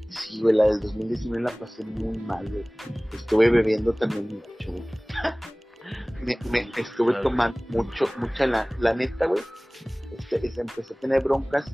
Sí, güey, la del 2019 la pasé muy mal, güey. Estuve bebiendo también mucho, güey. me, me, estuve tomando mucho, mucha la, la neta, güey. Este, empecé a tener broncas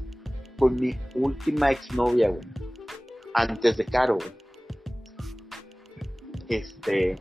con mi última exnovia, güey. Antes de Caro, güey. Este,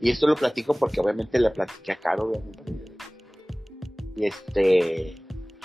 y esto lo platico porque obviamente le platiqué a Caro, obviamente. Y este,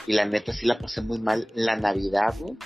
y la neta sí la pasé muy mal la Navidad, güey.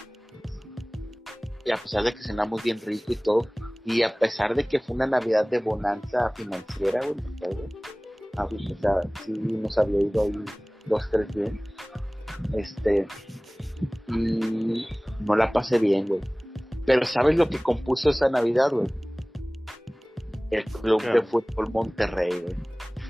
Y a pesar de que cenamos bien rico y todo, y a pesar de que fue una Navidad de bonanza financiera, güey, ah, pues, o sea, sí nos había ido ahí dos, tres bien. Este, y no la pasé bien, güey. Pero ¿sabes lo que compuso esa Navidad, güey? El Club de Fútbol Monterrey, güey.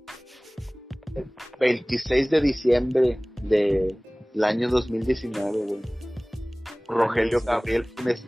26 de diciembre del año 2019, güey. Rogelio Gabriel Funes,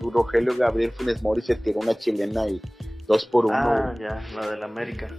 Rogelio Gabriel Funes Mori se tiró una chilena y dos por uno. Ah, ya, la del América.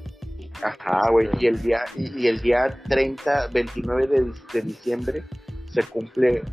Ajá, güey. Y el día, y, el día 30, 29 de, de, diciembre se cumple,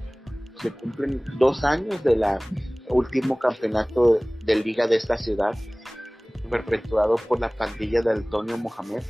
se cumplen dos años de la último campeonato de liga de esta ciudad perpetuado por la pandilla de Antonio Mohamed.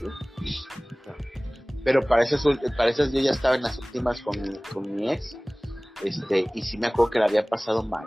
Pero para esas, yo ya estaba en las últimas con, con mi ex. Este, y sí me acuerdo que la había pasado mal.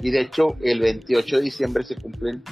Y de hecho, el 28 de diciembre se cumplen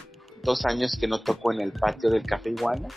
dos años que no toco en el patio del Café Iguana.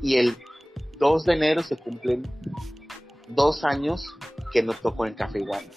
Y el 2 de enero se cumplen dos años que no toco en Café Iguana.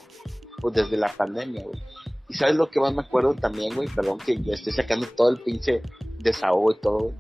Pues desde la pandemia, güey. Y sabes lo que más me acuerdo también, güey, perdón que ya estoy sacando todo el pinche desahogo y todo,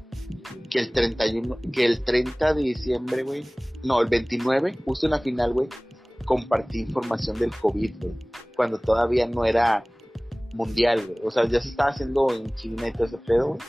que el 31, que el 30 de diciembre, güey, no, el 29, justo en la final, güey, compartí información del COVID, güey, cuando todavía no era mundial, güey. O sea, ya se estaba haciendo en China y todo ese pedo, güey.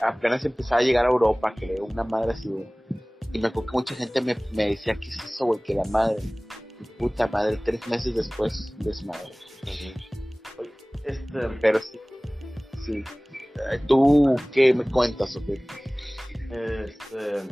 Apenas empezaba a llegar a Europa, creo, una madre así, güey. Y me acuerdo que mucha gente me, me decía, ¿qué es eso, güey? Que la madre, puta madre, tres meses después, desmadre. Este, pero sí, sí. ¿Tú qué me cuentas, o qué? Este,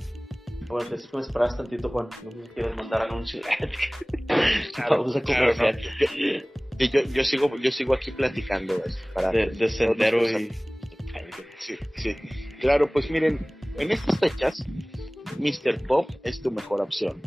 bueno, te me esperas tantito, Juan. No sé si quieres mandar anuncio. Vamos a conversar. Yo, yo, sigo, yo sigo aquí platicando para de, sendero y... Sí, sí. Claro, pues miren, en estas fechas, Mr. Pop es tu mejor opción.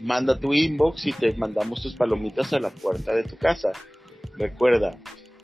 Manda tu inbox y te mandamos tus palomitas a la puerta de tu casa. Recuerda,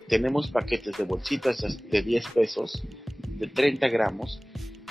tenemos paquetes de bolsitas de 10 pesos, de 30 gramos,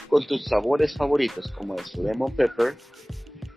con tus sabores favoritos como es lemon pepper,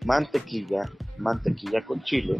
mantequilla, mantequilla con chile,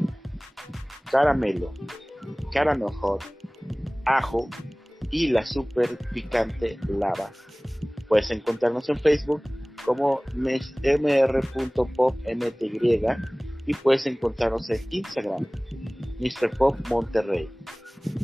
caramelo, caramel hot, ajo y la super picante lava. Puedes encontrarnos en Facebook como mr.popmty y puedes encontrarnos en Instagram, Mr. Pop Monterrey.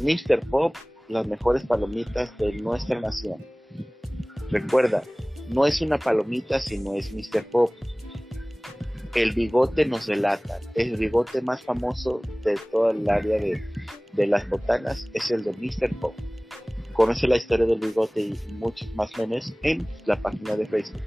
Mr. Pop las mejores palomitas de nuestra nación. Recuerda, no es una palomita sino es Mr. Pop. El bigote nos delata. El bigote más famoso de toda el área de, de las botanas es el de Mr. Pop. Conoce la historia del bigote y muchos más memes en la página de Facebook.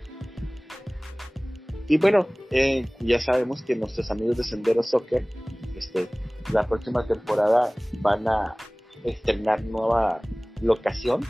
Y bueno, eh, ya sabemos que nuestros amigos de Sendero Soccer, este, la próxima temporada van a estrenar nueva locación,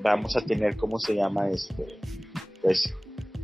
vamos a tener, ¿cómo se llama? Este, pues,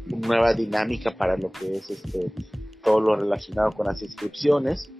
nueva dinámica para lo que es este, todo lo relacionado con las inscripciones.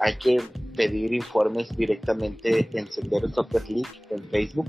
Hay que pedir informes directamente en Sendero Soccer League en Facebook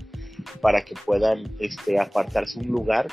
para que puedan este, apartarse un lugar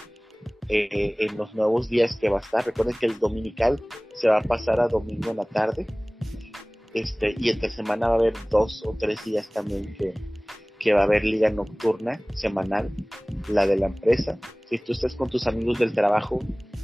eh, en los nuevos días que va a estar. Recuerden que el dominical se va a pasar a domingo en la tarde este, y esta semana va a haber dos o tres días también que, que va a haber liga nocturna semanal, la de la empresa. Si tú estás con tus amigos del trabajo,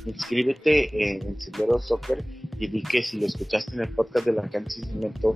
inscríbete en Sendero Soccer y di que si lo escuchaste en el podcast de la cancha de cemento,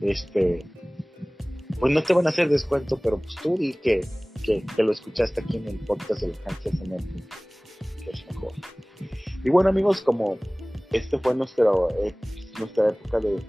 este, pues no te van a hacer descuento, pero pues tú di que, que, lo escuchaste aquí en el podcast de la cancha de cemento, que es mejor. Y bueno amigos, como este fue nuestro, eh, nuestra época de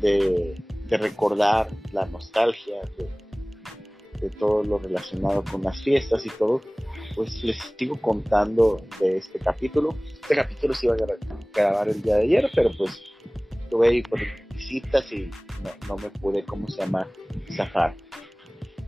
de, recordar la nostalgia de, todo lo relacionado con las fiestas y todo, pues les sigo contando de este capítulo. Este capítulo se iba a grabar el día de ayer, pero pues estuve ahí por visitas y no, me pude, ¿cómo se llama?, zafar.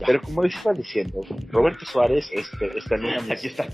Pero como les estaba diciendo, Roberto Suárez este, está en una... Aquí está.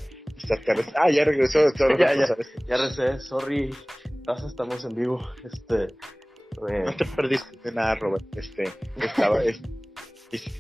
ah, ya regresó. ya, ya, ya regresé, sorry. Estamos en vivo. Este, no te perdiste de nada, Robert. Este, estaba,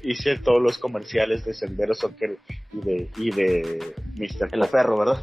hice todos los comerciales de Sendero Soccer y de, y de Mr. El perro, ¿verdad?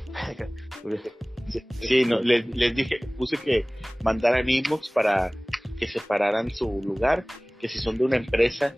sí, no, les, les, dije, puse que mandaran inbox para que separaran su lugar, que si son de una empresa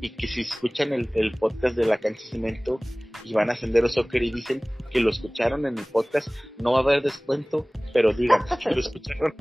y que si escuchan el, el podcast de la cancha cemento y van a Sendero Soccer y dicen que lo escucharon en el podcast, no va a haber descuento, pero digan que lo escucharon.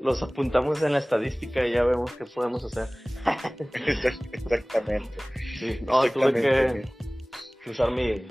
Los apuntamos en la estadística y ya vemos qué podemos hacer. Exactamente. Sí, no, tuve que usar mi,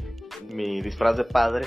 mi disfraz de padre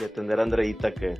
y atender a Andreita que,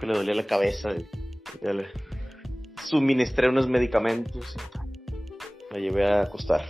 que le dolía la cabeza y ya le suministré unos medicamentos me llevé a acostar.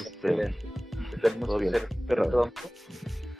Excelente tenemos que ser pronto.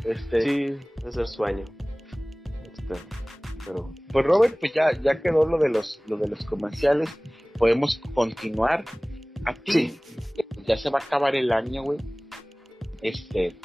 Este, sí, es el sueño. Este, pero... Pues Robert, pues ya, ya quedó lo de los, lo de los comerciales. Podemos continuar. A ti, ya se va a acabar el año, güey. Este,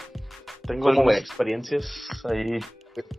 tengo algunas experiencias ahí.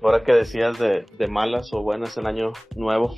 Ahora que decías de, de malas o buenas en año nuevo,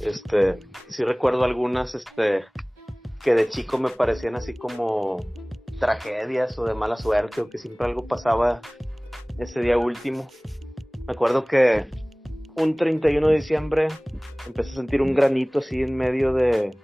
este, sí recuerdo algunas, este, que de chico me parecían así como tragedias o de mala suerte o que siempre algo pasaba ese día último. Me acuerdo que un 31 de diciembre empecé a sentir un granito así en medio de,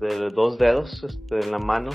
de dos dedos este, en la mano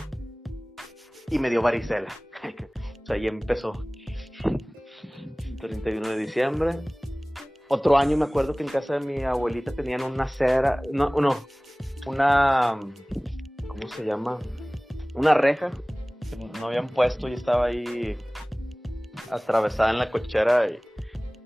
y me dio varicela. o sea, ahí empezó. 31 de diciembre. Otro año me acuerdo que en casa de mi abuelita tenían una cera, no, no, una, ¿cómo se llama? Una reja no habían puesto y estaba ahí atravesada en la cochera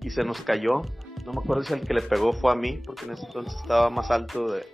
y, se nos cayó. No me acuerdo si el que le pegó fue a mí, porque en ese entonces estaba más alto de,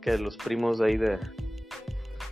que los primos de ahí de,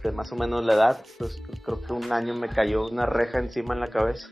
de más o menos la edad. Entonces creo que un año me cayó una reja encima en la cabeza.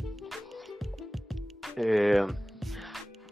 eh,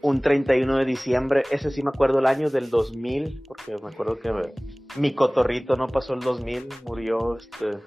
un 31 de diciembre, ese sí me acuerdo el año del 2000, porque me acuerdo que mi cotorrito no pasó el 2000, murió este,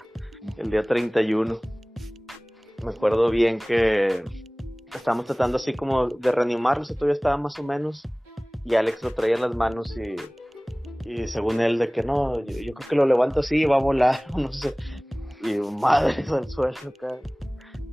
el día 31. Me acuerdo bien que estábamos tratando así como de reanimarlo, se todavía estaba más o menos, y Alex lo traía en las manos y, y según él de que no, yo, creo que lo levanto así y va a volar, no sé, y madre al suelo acá,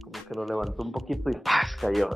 como que lo levantó un poquito y ¡paz! cayó.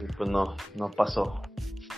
Y pues no, no pasó.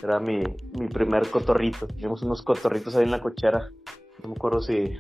Era mi, mi primer cotorrito. Teníamos unos cotorritos ahí en la cochera. No me acuerdo si.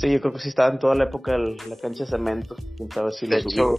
Sí, yo creo que sí estaba en toda la época de la cancha de cemento. Quién sabe si de hecho,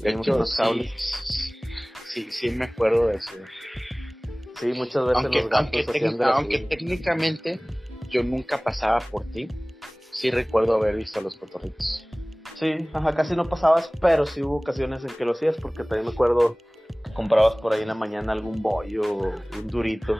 de hecho sí, sí, sí, me acuerdo de eso. Sí, muchas veces aunque, los gatos aunque, técnicamente yo nunca pasaba por ti, sí recuerdo haber visto a los cotorritos. Sí, ajá, casi no pasabas, pero sí hubo ocasiones en que lo hacías, porque también me acuerdo comprabas por ahí en la mañana algún bollo, un durito.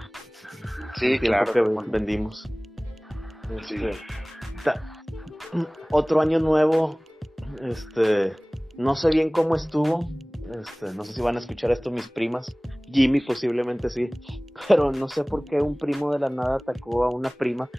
Sí, claro. que vendimos. Este, otro año nuevo, este, no sé bien cómo estuvo. Este, no sé si van a escuchar esto mis primas. Jimmy posiblemente sí, pero no sé por qué un primo de la nada atacó a una prima.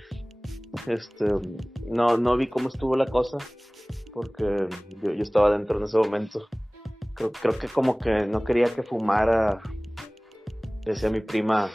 Este, no, no vi cómo estuvo la cosa, porque yo, estaba dentro en ese momento creo, que como que no quería que fumara, decía mi prima,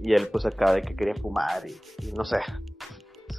y él pues acá de que quería fumar y, no sé,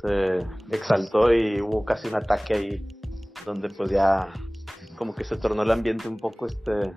se exaltó y hubo casi un ataque ahí donde pues ya como que se tornó el ambiente un poco este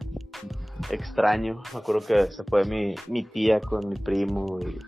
extraño. Me acuerdo que se fue mi, mi tía con mi primo y,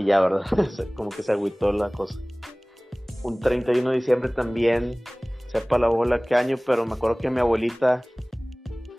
y ya, ¿verdad? como que se agüitó la cosa. Un 31 de diciembre también, sepa la bola qué año, pero me acuerdo que mi abuelita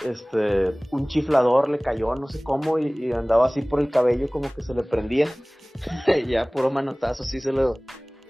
este, un chiflador le cayó, no sé cómo, y, andaba así por el cabello como que se le prendía. ya puro manotazo, así se lo...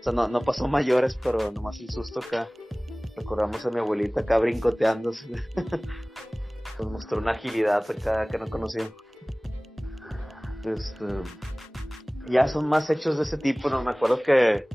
O sea, no, no pasó mayores, pero nomás el susto acá. Recordamos a mi abuelita acá brincoteándose. Nos mostró una agilidad acá que no conocía. Este, ya son más hechos de ese tipo, no me acuerdo que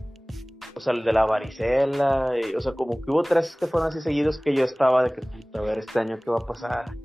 o sea, el de la varicela, y, o sea, como que hubo tres que fueron así seguidos que yo estaba de que, a ver, este año qué va a pasar,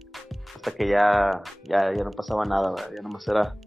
hasta que ya, ya, ya no pasaba nada, ya nomás era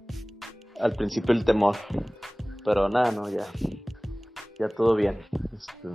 al principio el temor, pero nada, no, ya, ya todo bien. Este,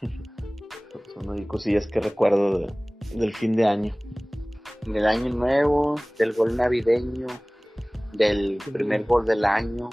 son cosillas que recuerdo del fin de año. Del año nuevo, del gol navideño, del primer gol del año,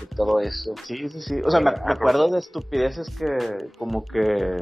de todo eso. Sí, sí, sí. O sea, me, acuerdo de estupideces que como que...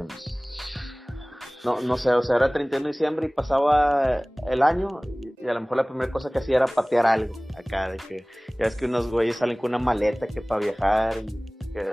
No, no sé, o sea, era 31 de diciembre y pasaba el año y, a lo mejor la primera cosa que hacía era patear algo acá, de que ya ves que unos güeyes salen con una maleta que para viajar y que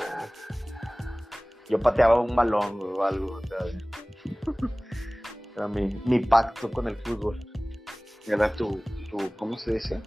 yo pateaba un balón o algo. Era mi, mi pacto con el fútbol. Era tu, tu, ¿cómo se dice?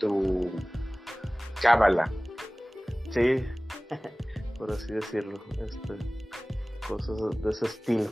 tu cábala. Sí, por así decirlo, este, cosas de ese estilo.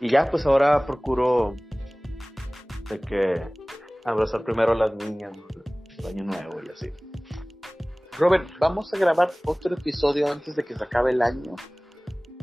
Y ya, pues ahora procuro de que abrazar primero a las niñas, el año nuevo y así. Robert, ¿vamos a grabar otro episodio antes de que se acabe el año?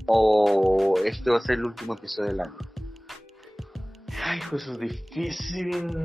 ¿O este va a ser el último episodio del año? Ay, pues es difícil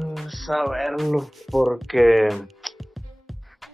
saberlo porque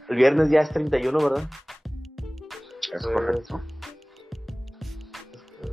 el viernes ya es 31, ¿verdad? Es correcto.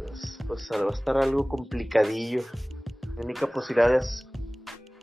Pues, pues, va a estar algo complicadillo. La única posibilidad es,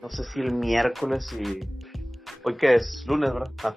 no sé si el miércoles y... Hoy que es lunes, ¿verdad? Ah.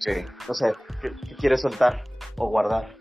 Sí. No sé, ¿qué, quieres soltar o guardar?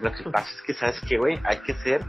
Lo que pasa es que, ¿sabes qué, güey? Hay que hacer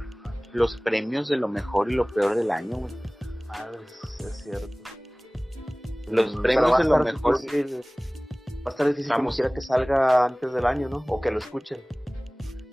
los premios de lo mejor y lo peor del año, güey. Ah, es, cierto. Los premios de lo mejor. va a estar difícil como quiera que salga antes del año, ¿no? O que lo escuchen.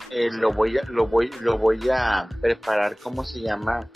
Eh, lo voy a, lo voy, lo voy a preparar, ¿cómo se llama?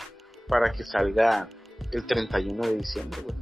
Para que salga el 31 de diciembre, güey.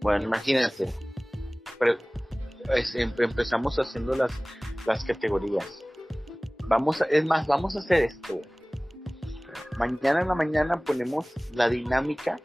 Bueno, imagínate. Em, empezamos haciendo las, las categorías. Vamos a, es más, vamos a hacer esto. Mañana en la mañana ponemos la dinámica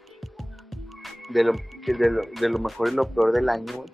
de lo, de lo, de lo mejor y lo peor del año.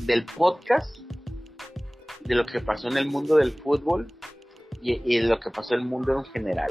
Del podcast, de lo que pasó en el mundo del fútbol y, y lo que pasó en el mundo en general.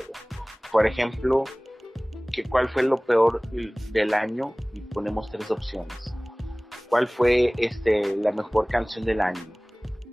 Por ejemplo, que cuál fue lo peor del año y ponemos tres opciones. ¿Cuál fue este la mejor canción del año?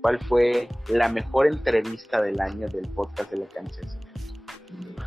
¿Cuál fue la mejor entrevista del año del podcast de la canción?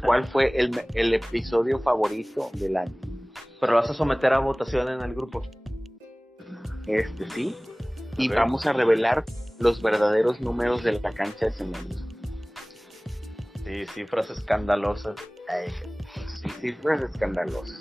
¿Cuál fue el, el episodio favorito del año? Pero vas a someter a votación en el grupo. Este sí. Y vamos a revelar los verdaderos números de la cancha de cemento. Sí, cifras escandalosas. Sí, cifras escandalosas.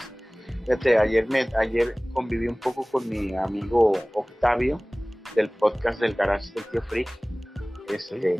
Fíjate, ayer, me, ayer conviví un poco con mi amigo Octavio del podcast del Garage del Tío Freak. Este,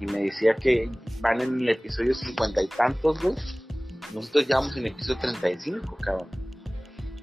y me decía que van en el episodio cincuenta y tantos, güey. Nosotros ya vamos en el episodio 35, cabrón.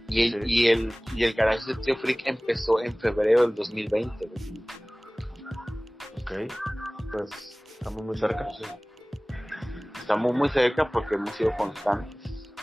Y el, y el, y el Garage del Tío Freak empezó en febrero del 2020, güey. Ok, pues estamos muy cerca estamos muy cerca porque hemos sido constantes.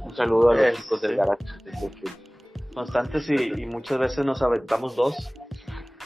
Un saludo a los chicos del garage. Constantes y, muchas veces nos aventamos dos.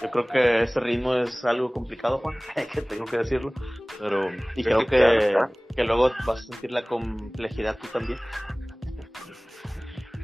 Yo creo que ese ritmo es algo complicado, Juan, que tengo que decirlo. Pero, y creo que, que luego vas a sentir la complejidad tú también.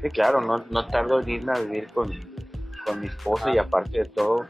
Sí, claro, no, no tardo en irme a vivir con, con mi esposa y aparte de todo,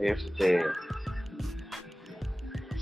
este,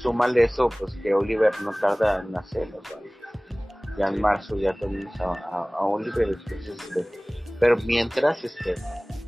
súmale eso, pues que Oliver no tarda en nacer, ya en marzo ya tenemos a, Oliver, este, pero mientras este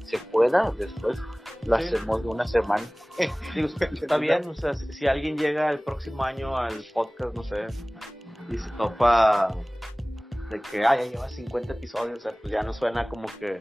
se pueda, después lo hacemos de una semana. está bien, o sea, si, alguien llega el próximo año al podcast, no sé, y se topa de que, ah, ya lleva 50 episodios, o sea, pues ya no suena como que,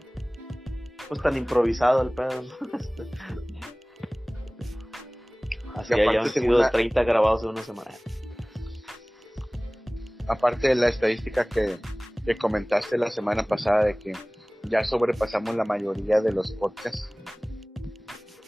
pues tan improvisado el pedo, Así ya sido 30 grabados en una semana. Aparte de la estadística que, que comentaste la semana pasada de que ya sobrepasamos la mayoría de los podcasts.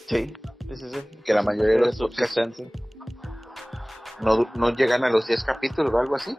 Sí, sí, sí. Que la mayoría de los podcasts no, no llegan a los 10 capítulos o algo así.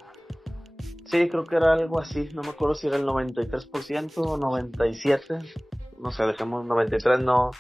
Sí, creo que era algo así. No me acuerdo si era el 93% o 97%. No sé, dejemos 93, no,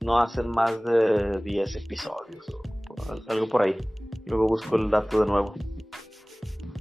no hacen más de 10 episodios o algo por ahí. Luego busco el dato de nuevo.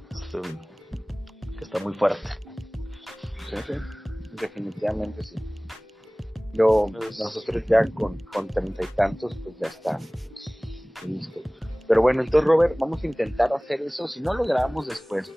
Este, que está muy fuerte. Sí, definitivamente sí. Yo, pues, nosotros ya con, con treinta y tantos, pues ya está listo. Pero bueno, entonces Robert, vamos a intentar hacer eso. Si no lo grabamos después,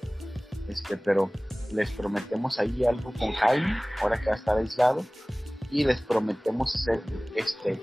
este, pero les prometemos ahí algo con Jaime, ahora que va a estar aislado y les prometemos hacer este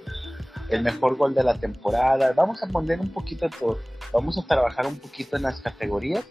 el mejor gol de la temporada. Vamos a poner un poquito todo, vamos a trabajar un poquito en las categorías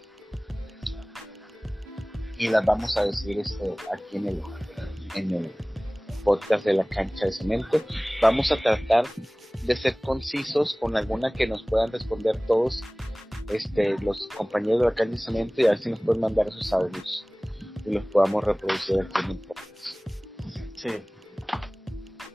y las vamos a decir este, aquí en el, en el podcast de la cancha de cemento. Vamos a tratar de ser concisos con alguna que nos puedan responder todos este, los compañeros de la cancha de cemento y a ver si nos pueden mandar sus audios y los podamos reproducir aquí en. Sí.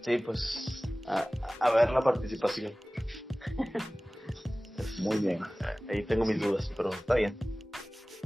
Sí, pues a, ver la participación. Muy bien. Ahí tengo mis dudas, pero está bien.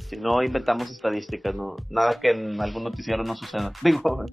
Si no inventamos estadísticas, no nada que en algún noticiero no suceda. Digo,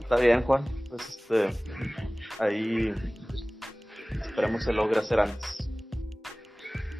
está bien, Juan. Pues este, ahí esperemos se logre hacer antes.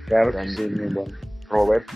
Claro que sí, mi buen Robert.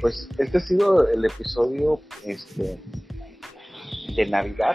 Pues este ha sido el episodio este de Navidad.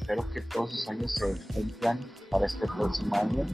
Espero que todos los años se cumplan para este próximo año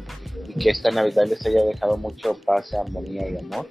y que esta Navidad les haya dejado mucho paz, armonía y amor.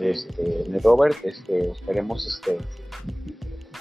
este, Robert, este, esperemos este,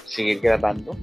seguir grabando.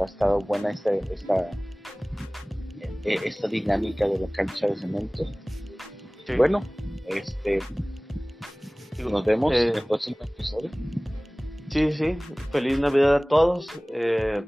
ha estado buena esta, esta, e, esta dinámica de la cancha de cemento. Bueno, este, nos vemos en el eh, próximo episodio. Sí, sí, feliz Navidad a todos. Eh,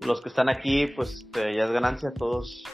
los que están aquí, pues este, ya es ganancia, todos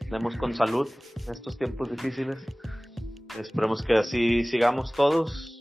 tenemos con salud en estos tiempos difíciles. Esperemos que así sigamos todos.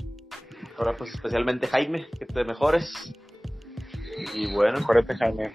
Ahora pues especialmente Jaime, que te mejores. Y bueno. Mejorate Jaime.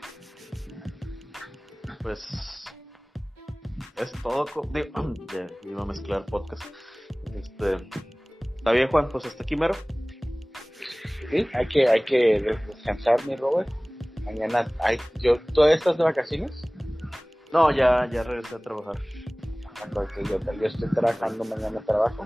Pues es todo. Ya iba a mezclar podcast. Este, Está bien, Juan, pues hasta aquí mero. Sí, hay que, hay que descansar, mi Robert. Mañana hay, yo, ¿todavía estás de vacaciones? No, ya, ya regresé a trabajar. Ah, yo, yo estoy trabajando, mañana trabajo.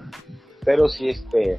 Pero sí, este,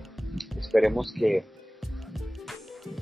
esperemos que,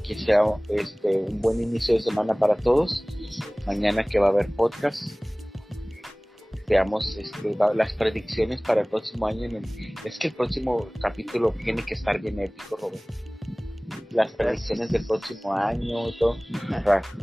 que sea este, un buen inicio de semana para todos. Mañana que va a haber podcast. Veamos este, las predicciones para el próximo año. es que el próximo capítulo tiene que estar bien épico, Robert las predicciones del próximo año, todo.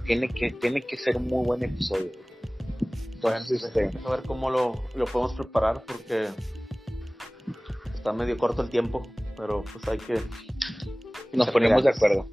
tiene que tiene que ser un muy buen episodio. Entonces, este, a ver cómo lo, lo podemos preparar porque está medio corto el tiempo, pero pues hay que nos ponemos de acuerdo.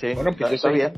Sí, bueno, pues yo soy, bien.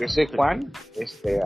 Yo soy Juan, este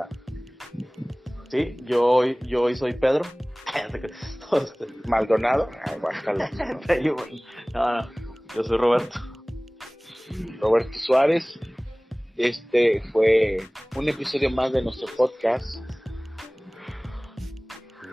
Sí, yo yo hoy soy Pedro. Maldonado. no, no, yo soy Roberto. Roberto Suárez. Este fue un episodio más de nuestro podcast.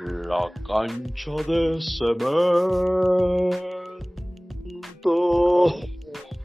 La cancha de cemento.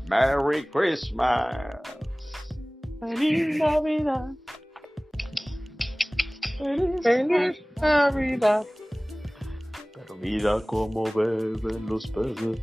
Merry Christmas. Feliz Navidad. Feliz Navidad. Mira cómo beben los peces.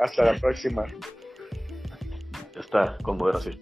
Hasta la próxima. Ya está, con moderación.